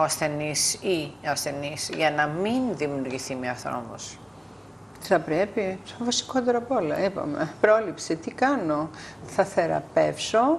ασθενής ή ο ασθενής για να μην δημιουργηθεί μια θρόμβωση; Θα πρέπει, το βασικότερο από όλα, είπαμε, πρόληψη, τι κάνω; Θα θεραπεύσω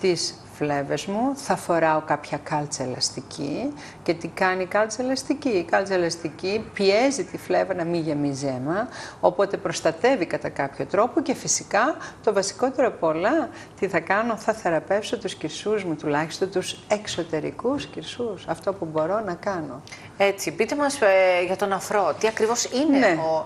τις φλέβες μου, θα φοράω κάποια κάλτσα ελαστική και τι κάνει η κάλτσα ελαστική; Η κάλτσα ελαστική πιέζει τη φλέβα να μην γεμίζει αίμα, οπότε προστατεύει κατά κάποιο τρόπο και φυσικά το βασικότερο από όλα, τι θα κάνω, θα θεραπεύσω τους κυρσούς μου, τουλάχιστον τους εξωτερικούς κυρσούς, αυτό που μπορώ να κάνω. Έτσι, πείτε μας ε, για τον αφρό, τι ακριβώς είναι ναι. ο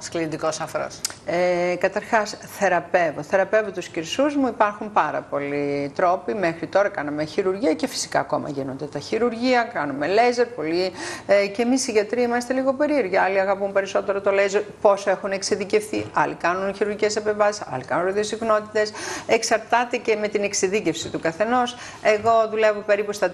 σκληρητικός αφρός; Ε, καταρχάς, θεραπεύω. Θεραπεύω τους κυρσούς μου, υπάρχουν πάρα πολλοί τρόποι, μέχρι τώρα κάναμε χειρουργία και φυσικά ακόμα γίνονται τα χειρουργία, κάνουμε λέιζερ, πολύ. Ε, και εμείς οι γιατροί είμαστε λίγο περίεργοι. Άλλοι αγαπούν περισσότερο το λέιζερ, πόσο έχουν εξειδικευθεί. Άλλοι κάνουν χειρουργικές επεμβάσεις, άλλοι κάνουν ραδιοσυχνότητε. Εξαρτάται και με την εξειδίκευση του καθενός. Εγώ δουλεύω περίπου στα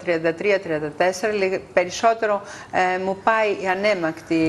33-34, περισσότερο ε, μου πάει η ανέμακτη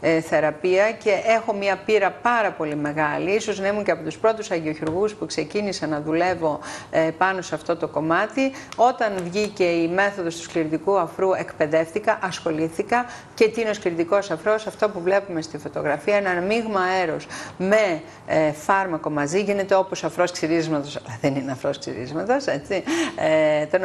ε, θεραπεία και έχω μια πείρα πάρα πολύ μεγάλη. Ίσως να ήμουν και από τους πρώτους αγιοχειρουργούς που ξεκίνησα να δουλεύω ε, πάνω σε αυτό το κομμάτι όταν βγήκε η μέθοδος του σκληρητικού αφρού εκπαιδεύτηκα, ασχολήθηκα. Και τι είναι ο σκληρητικός αφρός, αυτό που βλέπουμε στη φωτογραφία, ένα μείγμα αέρος με ε, φάρμακο μαζί, γίνεται όπως αφρός ξυρίσματος, αλλά δεν είναι αφρός ξυρίσματος, έτσι, ε, τον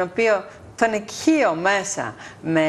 οποίο τον εκχείο μέσα, με,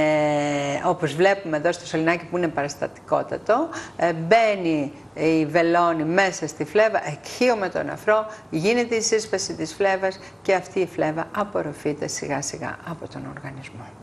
όπως βλέπουμε εδώ στο σωληνάκι που είναι παραστατικότατο, ε, μπαίνει η βελόνη μέσα στη φλέβα, εκχείο με τον αφρό, γίνεται η σύσπαση της φλέβας και αυτή η φλέβα απορροφείται σιγά σιγά από τον οργανισμό.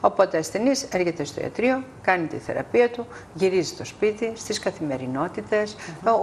Οπότε ο ασθενής έρχεται στο ιατρείο, κάνει τη θεραπεία του, γυρίζει στο σπίτι, στις καθημερινότητες,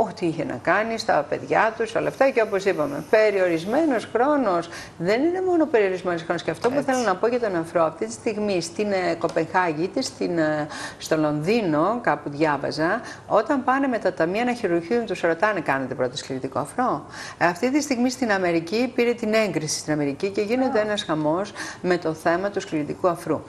ό,τι είχε να κάνει, στα παιδιά τους, όλα αυτά. Και όπως είπαμε, περιορισμένος χρόνος. Δεν είναι μόνο περιορισμένος χρόνος. Και αυτό που θέλω να πω για τον αφρό, αυτή τη στιγμή στην ε, Κοπενχάγη, είτε στην, ε, στο Λονδίνο, κάπου διάβαζα, όταν πάνε με τα ταμεία να χειρουργούν, τους ρωτάνε: Κάνετε πρώτο σκληρητικό αφρό. Αυτή τη στιγμή στην Αμερική πήρε την έγκριση στην Αμερική και γίνεται ένας χαμός με το θέμα του σκληρητικού αφρού.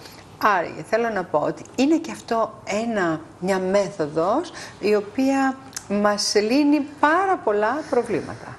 Άρα θέλω να πω ότι είναι και αυτό ένα, μια μέθοδος η οποία μας λύνει πάρα πολλά προβλήματα.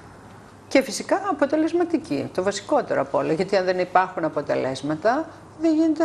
Και φυσικά αποτελεσματική, το βασικότερο από όλα, γιατί αν δεν υπάρχουν αποτελέσματα δεν γίνεται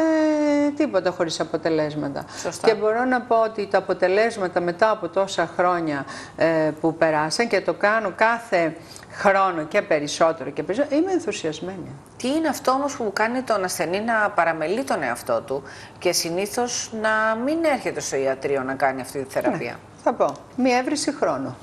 τίποτα χωρίς αποτελέσματα. Σωστά. Και μπορώ να πω ότι τα αποτελέσματα μετά από τόσα χρόνια ε, που περάσαν και το κάνω κάθε χρόνο και περισσότερο και περισσότερο, είμαι ενθουσιασμένη. Τι είναι αυτό όμως που κάνει τον ασθενή να παραμελεί τον εαυτό του και συνήθως να μην έρχεται στο ιατρείο να κάνει αυτή τη θεραπεία; Ναι, θα πω. Μία έβριση χρόνου.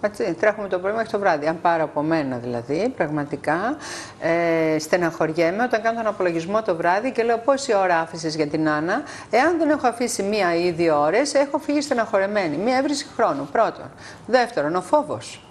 Έτσι, τρέχουμε το πρωί μέχρι το βράδυ. Αν πάρω από μένα δηλαδή, πραγματικά, ε, στεναχωριέμαι όταν κάνω τον απολογισμό το βράδυ και λέω πόση ώρα άφησες για την Άννα; Εάν δεν έχω αφήσει μία ή δύο ώρες, έχω φύγει στεναχωρεμένη. Μία έβριση χρόνου, πρώτον. Δεύτερον, ο φόβος.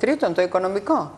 Τρίτον, το οικονομικό.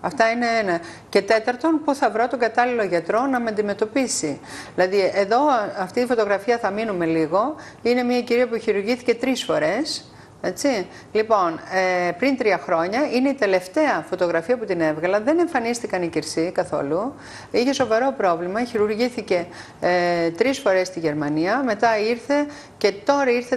Αυτά είναι ένα. Και τέταρτον, πού θα βρω τον κατάλληλο γιατρό να με αντιμετωπίσει. Δηλαδή, εδώ, αυτή η φωτογραφία θα μείνουμε λίγο. Είναι μια κυρία που χειρουργήθηκε τρεις φορές. Έτσι. Λοιπόν, ε, πριν τρία χρόνια είναι η τελευταία φωτογραφία που την έβγαλα. Δεν εμφανίστηκαν οι κυρσοί καθόλου. Είχε σοβαρό πρόβλημα. Χειρουργήθηκε ε, τρεις φορές στη Γερμανία. Μετά ήρθε και τώρα ήρθε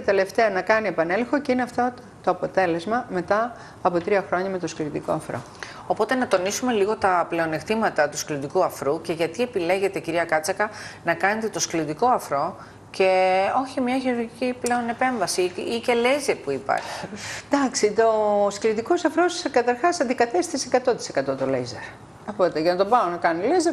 τελευταία να κάνει επανέλεγχο και είναι αυτό το αποτέλεσμα μετά από τρία χρόνια με το σκληρητικό αφρό. Οπότε να τονίσουμε λίγο τα πλεονεκτήματα του σκληρητικού αφρού και γιατί επιλέγετε, κυρία Κάτσακα, να κάνετε το σκληρητικό αφρό και όχι μια χειρουργική πλέον επέμβαση ή και λέιζερ που υπάρχει. Εντάξει, το σκληρητικό αφρός καταρχάς αντικατέστησε 100% το λέιζερ. Οπότε για να τον πάω να κάνει λέιζερ,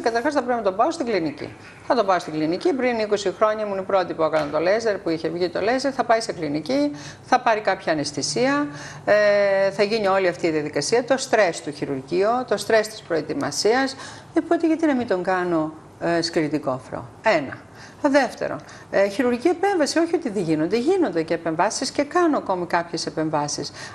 καταρχάς θα πρέπει να τον πάω στην κλινική. Θα τον πάω στην κλινική. Πριν 20 χρόνια ήμουν η πρώτη που έκανα το λέιζερ, που είχε βγει το λέιζερ. Θα πάει σε κλινική, θα πάρει κάποια αναισθησία, ε, θα γίνει όλη αυτή η διαδικασία. Το στρες του χειρουργείου, το στρες της προετοιμασίας. Οπότε γιατί να μην τον κάνω ε, σκληρητικό αφρό. Ένα. Δεύτερον, ε, χειρουργική επέμβαση, όχι ότι δεν γίνονται, γίνονται και επεμβάσεις και κάνω ακόμη κάποιες επεμβάσεις.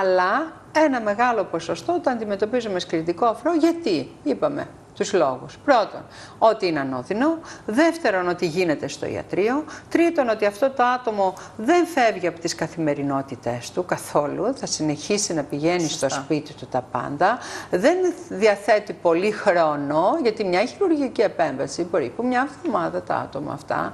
Αλλά ένα μεγάλο ποσοστό το αντιμετωπίζουμε σκληρητικό αφρό. Γιατί, είπαμε, τους λόγους. Πρώτον, ότι είναι ανώδυνο. Δεύτερον, ότι γίνεται στο ιατρείο. Τρίτον, ότι αυτό το άτομο δεν φεύγει από τις καθημερινότητές του καθόλου. Θα συνεχίσει να πηγαίνει στο σπίτι του τα πάντα. Δεν διαθέτει πολύ χρόνο, γιατί μια χειρουργική επέμβαση μπορεί που μια εβδομάδα τα άτομα αυτά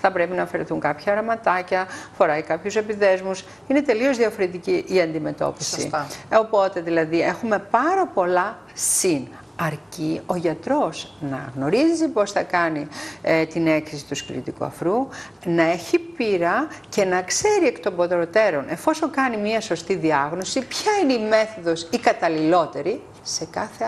θα πρέπει να αφαιρεθούν κάποια αραματάκια, φοράει κάποιους επιδέσμους. Είναι τελείως διαφορετική η αντιμετώπιση. Σωστά. Οπότε δηλαδή έχουμε πάρα πολλά συν αρκεί ο γιατρός να γνωρίζει πώς θα κάνει ε, την έκρηση του σκληρητικού αφρού, να έχει πείρα και να ξέρει εκ των προτέρων, εφόσον κάνει μια σωστή διάγνωση, ποια είναι η μέθοδος η καταλληλότερη σε κάθε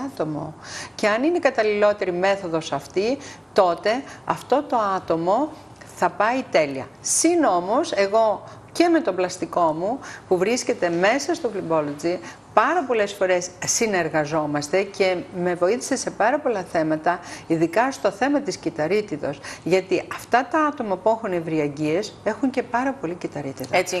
άτομο. Και αν είναι η καταλληλότερη μέθοδος αυτή, τότε αυτό το άτομο θα πάει τέλεια. Συν όμως, εγώ και με τον πλαστικό μου που βρίσκεται μέσα στο Flipology πάρα πολλές φορές συνεργαζόμαστε και με βοήθησε σε πάρα πολλά θέματα, ειδικά στο θέμα της κυταρίτιδος, γιατί αυτά τα άτομα που έχουν ευριαγγείες έχουν και πάρα πολύ κυταρίτιδα. Έτσι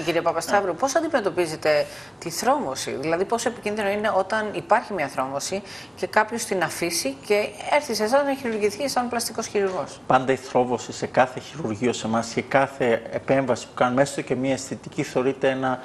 κύριε Παπασταύρου, πώς αντιμετωπίζετε τη θρόμωση, δηλαδή πόσο επικίνδυνο είναι όταν υπάρχει μια θρόμωση και κάποιος την αφήσει και έρθει σε εσάς να χειρουργηθεί σαν πλαστικός χειρουργός; Πάντα η θρόμωση σε κάθε χειρουργείο σε εμάς και κάθε επέμβαση που κάνουμε, έστω και μια αισθητική, θεωρείται ένα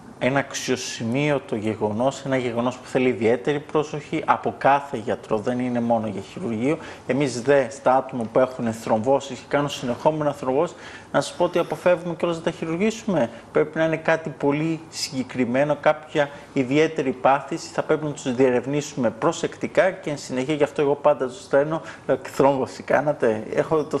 ένα αξιοσημείωτο γεγονός, ένα γεγονός που θέλει ιδιαίτερη προσοχή από κάθε γιατρό, δεν είναι μόνο για χειρουργείο. Εμείς δε στα άτομα που έχουν θρομβώσεις και κάνουν συνεχόμενα θρομβώσεις, να σας πω ότι αποφεύγουμε και να τα χειρουργήσουμε. Πρέπει να είναι κάτι πολύ συγκεκριμένο, κάποια ιδιαίτερη πάθηση, θα πρέπει να τους διερευνήσουμε προσεκτικά και εν συνεχεία, γι' αυτό εγώ πάντα τους στέλνω, θρόμβωση κάνατε. Έχω, το,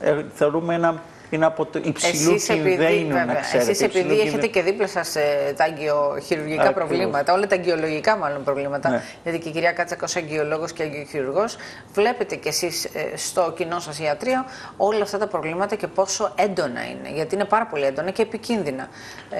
ε, θεωρούμε ένα είναι από το υψηλού κινδύνου, να ξέρετε. Εσείς επειδή έχετε και δίπλα σας ε, τα αγκαιοχειρουργικά προβλήματα, όλα τα αγκαιολογικά μάλλον προβλήματα, ναι. γιατί και η κυρία Κάτσα ως αγκαιολόγος και αγκαιοχειρουργός, βλέπετε κι εσείς ε, στο κοινό σας ιατρείο όλα αυτά τα προβλήματα και πόσο έντονα είναι, γιατί είναι πάρα πολύ έντονα και επικίνδυνα. Ε,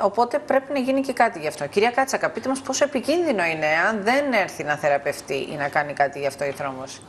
οπότε πρέπει να γίνει και κάτι γι' αυτό. Κυρία Κάτσακα, πείτε μας πόσο επικίνδυνο είναι αν δεν έρθει να θεραπευτεί ή να κάνει κάτι γι' αυτό η θρόμος.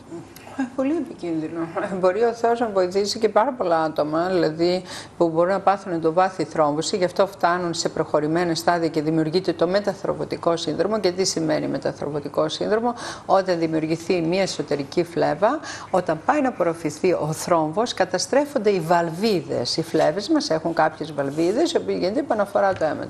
Ε, πολύ επικίνδυνο. Μπορεί ο Θεός να βοηθήσει και πάρα πολλά άτομα, δηλαδή που μπορούν να πάθουν το βάθη θρόμβωση, γι' αυτό φτάνουν σε προχωρημένα στάδια και δημιουργείται το μεταθρομβωτικό σύνδρομο. Και τι σημαίνει μεταθρομβωτικό σύνδρομο, όταν δημιουργηθεί μια εσωτερική φλέβα, όταν πάει να απορροφηθεί ο θρόμβος, καταστρέφονται οι βαλβίδες. Οι φλέβες μας έχουν κάποιες βαλβίδες, οι οποίες γίνεται επαναφορά το αίμα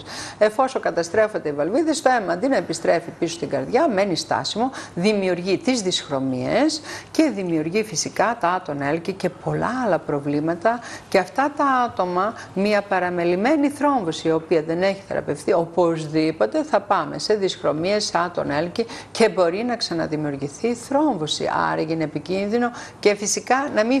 Εφόσον καταστρέφονται οι βαλβίδες, το αίμα αντί να επιστρέφει πίσω στην καρδιά, μένει στάσιμο, δημιουργεί τις δυσχρωμίες και και δημιουργεί φυσικά τα άτονα έλκη και πολλά άλλα προβλήματα. Και αυτά τα άτομα μια παραμελημένη θρόμβωση η οποία δεν έχει θεραπευτεί οπωσδήποτε θα πάμε σε δυσχρωμίες σε άτονα έλκη και μπορεί να ξαναδημιουργηθεί θρόμβωση. Άρα είναι επικίνδυνο και φυσικά να μην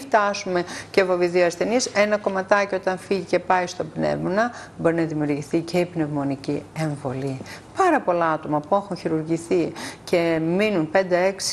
φτάσουμε και βοβηδίο ασθενείς. ένα κομματάκι όταν φύγει και πάει στο πνεύμονα μπορεί να δημιουργηθεί και η πνευμονική εμβολή πάρα πολλά άτομα που έχουν χειρουργηθεί και μείνουν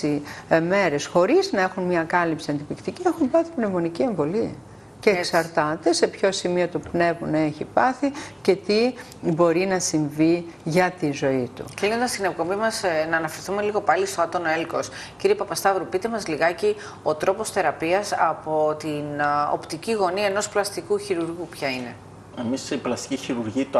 5-6 ε, μέρες χωρίς να έχουν μια κάλυψη αντιπικτική έχουν πάθει πνευμονική εμβολή. Και Έτσι. εξαρτάται σε ποιο σημείο του πνεύμου έχει πάθει και τι μπορεί να συμβεί για τη ζωή του. Κλείνοντας την εκπομπή μας, να αναφερθούμε λίγο πάλι στο άτονο έλκος. Κύριε Παπασταύρου, πείτε μας λιγάκι ο τρόπος θεραπείας από την α, οπτική γωνία ενός πλαστικού χειρουργού, ποια είναι; Εμείς η πλαστική χειρουργή, το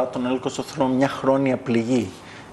άτομο έλκος το θέλουμε μια χρόνια πληγή.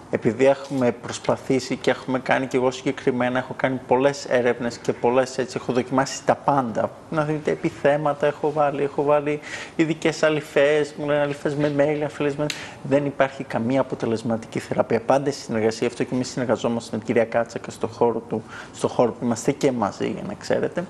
Επειδή έχουμε προσπαθήσει και έχουμε κάνει και εγώ συγκεκριμένα, έχω κάνει πολλές έρευνες και πολλές έτσι, έχω δοκιμάσει τα πάντα. Να δείτε επιθέματα, έχω βάλει, έχω βάλει ειδικές αληθές, μου λένε αληθές με mail, αφιλές με... Δεν υπάρχει καμία αποτελεσματική θεραπεία. Πάντα στη συνεργασία, αυτό και εμείς συνεργαζόμαστε με την κυρία Κάτσα και στο χώρο, του, στο χώρο που είμαστε και μαζί, για να ξέρετε.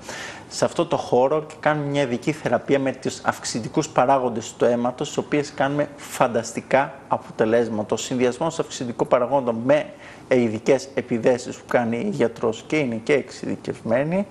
Σε αυτό το χώρο και κάνουμε μια ειδική θεραπεία με τους αυξητικούς παράγοντες του αίματος, τις οποίες κάνουμε φανταστικά αποτελέσματα. Ο συνδυασμός αυξητικών παραγόντων με ειδικές επιδέσεις που κάνει η γιατρός και είναι και εξειδικευμένη,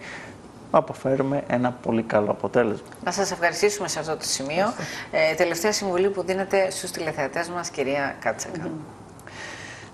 αποφέρουμε ένα πολύ καλό αποτέλεσμα. Να σας ευχαριστήσουμε σε αυτό το σημείο. Ε, τελευταία συμβουλή που δίνετε στους τηλεθεατές μας, κυρία Κάτσακα.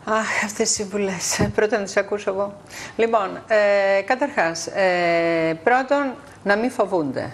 Αχ, αυτές οι συμβουλές. Πρώτα να τις ακούσω εγώ. Λοιπόν, ε, καταρχάς, ε, πρώτον, να μην φοβούνται.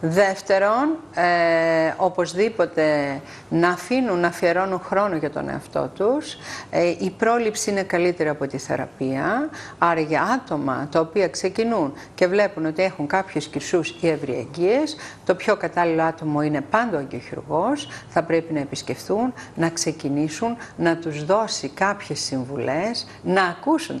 Δεύτερον, ε, οπωσδήποτε να αφήνουν, να αφιερώνουν χρόνο για τον εαυτό τους. Ε, η πρόληψη είναι καλύτερη από τη θεραπεία. Άρα για άτομα τα οποία ξεκινούν και βλέπουν ότι έχουν κάποιους κυρσούς ή ευρυεγγύες, το πιο κατάλληλο άτομο είναι πάντα ο αγκιοχειρουργός. Θα πρέπει να επισκεφθούν, να ξεκινήσουν, να τους δώσει κάποιες συμβουλές, να ακούσουν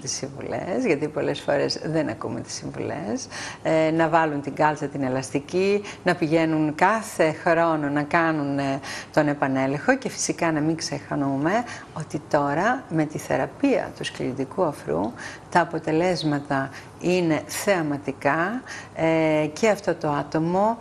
τις συμβουλές, γιατί πολλές φορές δεν ακούμε τις συμβουλές, ε, να βάλουν την κάλτσα την ελαστική, να πηγαίνουν κάθε χρόνο να κάνουν ε, τον επανέλεγχο και φυσικά να μην ξεχνούμε ότι τώρα με τη θεραπεία του σκληρικού αφρού τα αποτελέσματα είναι θεαματικά ε, και αυτό το άτομο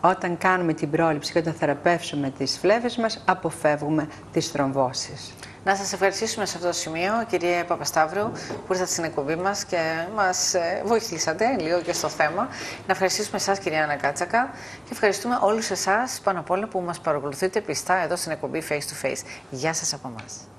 όταν κάνουμε την πρόληψη και όταν θεραπεύσουμε τις φλέβες μας αποφεύγουμε τις θρομβώσεις. Να σας ευχαριστήσουμε σε αυτό το σημείο, κύριε Παπασταύρου, που ήρθατε στην εκπομπή μας και μας ε, βοηθήσατε λίγο και στο θέμα. Να ευχαριστήσουμε εσάς, κυρία Άννα Κάτσακα, και ευχαριστούμε όλους εσάς, πάνω απ' όλα, που μας παρακολουθείτε πιστά εδώ στην εκπομπή Face to Face. Γεια σας από εμάς.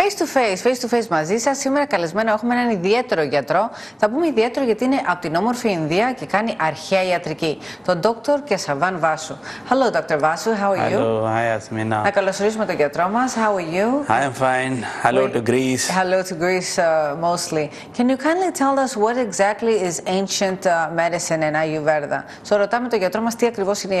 Face to face, face to face μαζί σας. Σήμερα καλεσμένο έχουμε έναν ιδιαίτερο γιατρό. Θα πούμε ιδιαίτερο γιατί είναι από την όμορφη Ινδία και κάνει αρχαία ιατρική. Τον Dr. Kesavan Vasu. Hello, Dr. Vasu. How are you? Hello, hi Asmina. Να καλωσορίσουμε τον γιατρό μας. How are you? I am fine. Hello to Greece. Hello to Greece uh, mostly. Can you kindly tell us what exactly is ancient uh, medicine and Ayurveda? So ρωτάμε τον γιατρό μας τι ακριβώς είναι η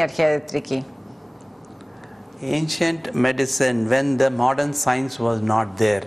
αρχαία ιατρική. Ancient medicine, when the modern science was not there.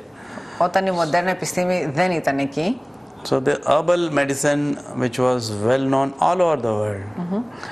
Όταν η μοντέρνα επιστήμη δεν ήταν εκεί, So the herbal medicine, which was well known all over the world,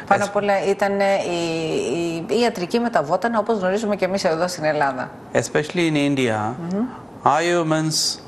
πάνω απ' όλα ήταν ε, η, η, η ιατρική μεταβόταν όπως γνωρίζουμε και εμείς εδώ στην Ελλάδα. especially in India, Ayu means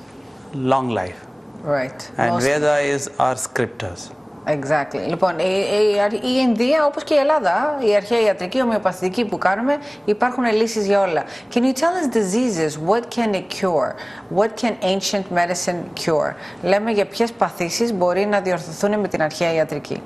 long life, Right. and Most- Veda is our scriptures. Exactly. Λοιπόν, η, η, αρ- η Ινδία, όπως και η Ελλάδα, η αρχαία ιατρική, ομοιοπαθητική που κάνουμε, υπάρχουν λύσεις για όλα. Can you tell us diseases, what can it cure? What can ancient medicine cure? Λέμε για ποιες παθήσεις μπορεί να διορθωθούν με την αρχαία ιατρική.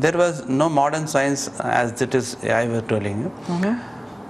There was no modern science as it is I was telling you.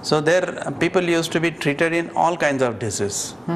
So there uh, people used to be treated in all kinds of diseases.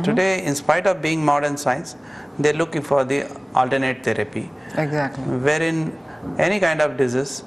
Today, in spite of being modern science, they're looking for the alternate therapy, Exactly. wherein any kind of disease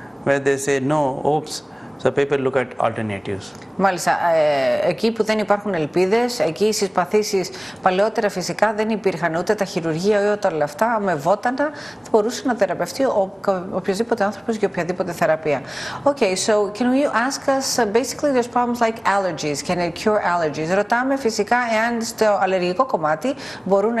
where they say no, oops, so people look at alternatives. Μάλιστα, ε, εκεί που δεν υπάρχουν ελπίδες, εκεί στις παθήσεις παλαιότερα φυσικά δεν υπήρχαν ούτε τα χειρουργεία ούτε όλα αυτά, με βότανα θα μπορούσε να θεραπευτεί ο, οποιοδήποτε άνθρωπος για οποιαδήποτε θεραπεία. Okay, so can you ask us, uh, basically there's problems like allergies, can it cure allergies? Ρωτάμε φυσικά εάν στο αλλεργικό κομμάτι μπορούν να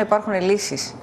υπάρχουν λύσεις.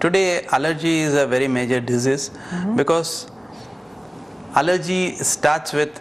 Today, allergy is a very major disease mm-hmm. because allergy starts with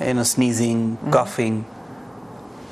you know sneezing, mm-hmm. coughing,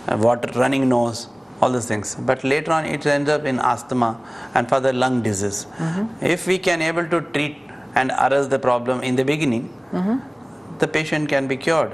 uh, water running nose, all those things. But later on, it ends up in asthma and further lung disease. Mm-hmm. If we can able to treat and arrest the problem in the beginning, the patient can be cured.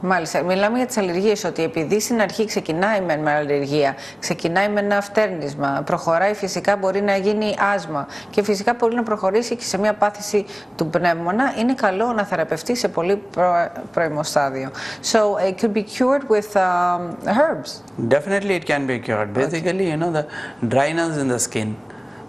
Μάλιστα. Μιλάμε για τις αλλεργίες, ότι επειδή στην αρχή ξεκινάει με, με αλλεργία, ξεκινάει με ένα φτέρνισμα, προχωράει φυσικά μπορεί να γίνει άσμα και φυσικά μπορεί να προχωρήσει και σε μια πάθηση του πνεύμονα, είναι καλό να θεραπευτεί σε πολύ προ, πρώιμο στάδιο. So it could be cured with um, herbs. Definitely, it can be cured. Basically, you know, the dryness in the skin,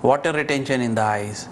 water retention in the eyes,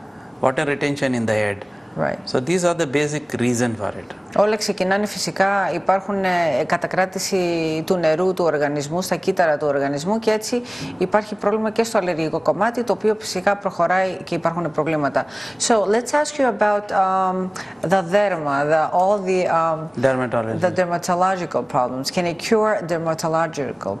water retention in the head. Right. So these are the basic reason for it. Όλα ξεκινάνε φυσικά, υπάρχουν ε, κατακράτηση του νερού του οργανισμού, στα κύτταρα του οργανισμού και έτσι υπάρχει πρόβλημα και στο αλλεργικό κομμάτι, το οποίο φυσικά προχωράει και υπάρχουν προβλήματα. So let's ask you about um, the derma, the, all the, um, Dermatology. the dermatological problems. Can it cure dermatological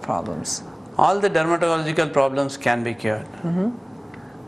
problems? All the dermatological problems can be cured,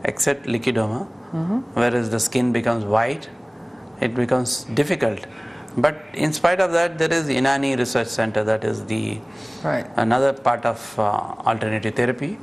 except lichidoma, whereas the skin becomes white, it becomes difficult. But in spite of that, there is Inani Research Center, that is the Right. another part of uh, alternative therapy,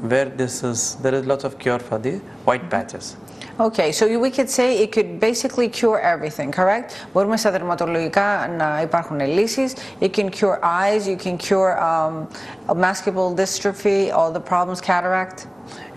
where this is there is lots of cure for the white patches. Okay, so we could say it could basically cure everything, correct? Μπορούμε στα δερματολογικά να υπάρχουν λύσεις. You can cure eyes, you can cure um, masculine dystrophy, all the problems, cataract.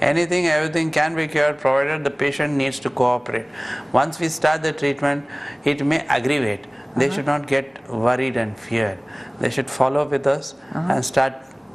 Anything, everything can be cured provided the patient needs to cooperate. Once we start the treatment, it may aggravate. They should not get worried and feared. They should follow with us and start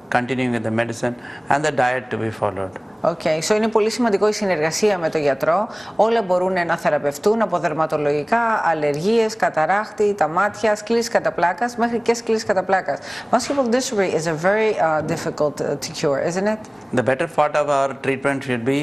continuing with the medicine and the diet to be followed. Okay, so είναι πολύ σημαντικό η συνεργασία με τον γιατρό. Όλα μπορούν να θεραπευτούν από δερματολογικά, αλλεργίες, καταράχτη, τα μάτια, σκλήσεις κατά πλάκας, μέχρι και σκλήσεις κατά πλάκας. Muscular dystrophy is a very uh, difficult uh, to cure, isn't it? The better part of our treatment should be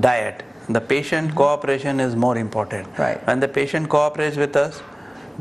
diet. The patient cooperation is more important. Right. When the patient cooperates with us,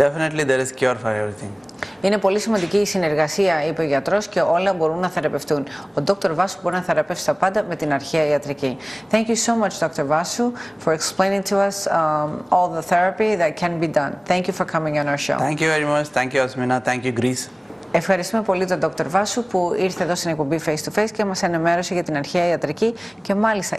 definitely there is cure for everything. Είναι πολύ σημαντική η συνεργασία, είπε ο γιατρός, και όλα μπορούν να θεραπευτούν. Ο Dr. Βάσου μπορεί να θεραπεύσει τα πάντα με την αρχαία ιατρική. Thank you so much, Dr. Vasu, for explaining to us um, all the therapy that can be done. Thank you for coming on our show. Thank you very much. Thank you, Asmina. Thank you, Greece. Ευχαριστούμε πολύ τον Dr. Βάσου που ήρθε εδώ στην εκπομπή Face to Face και μας ενημέρωσε για την αρχαία ιατρική και μάλιστα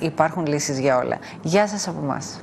υπάρχουν λύσεις για όλα. Γεια σας από εμάς.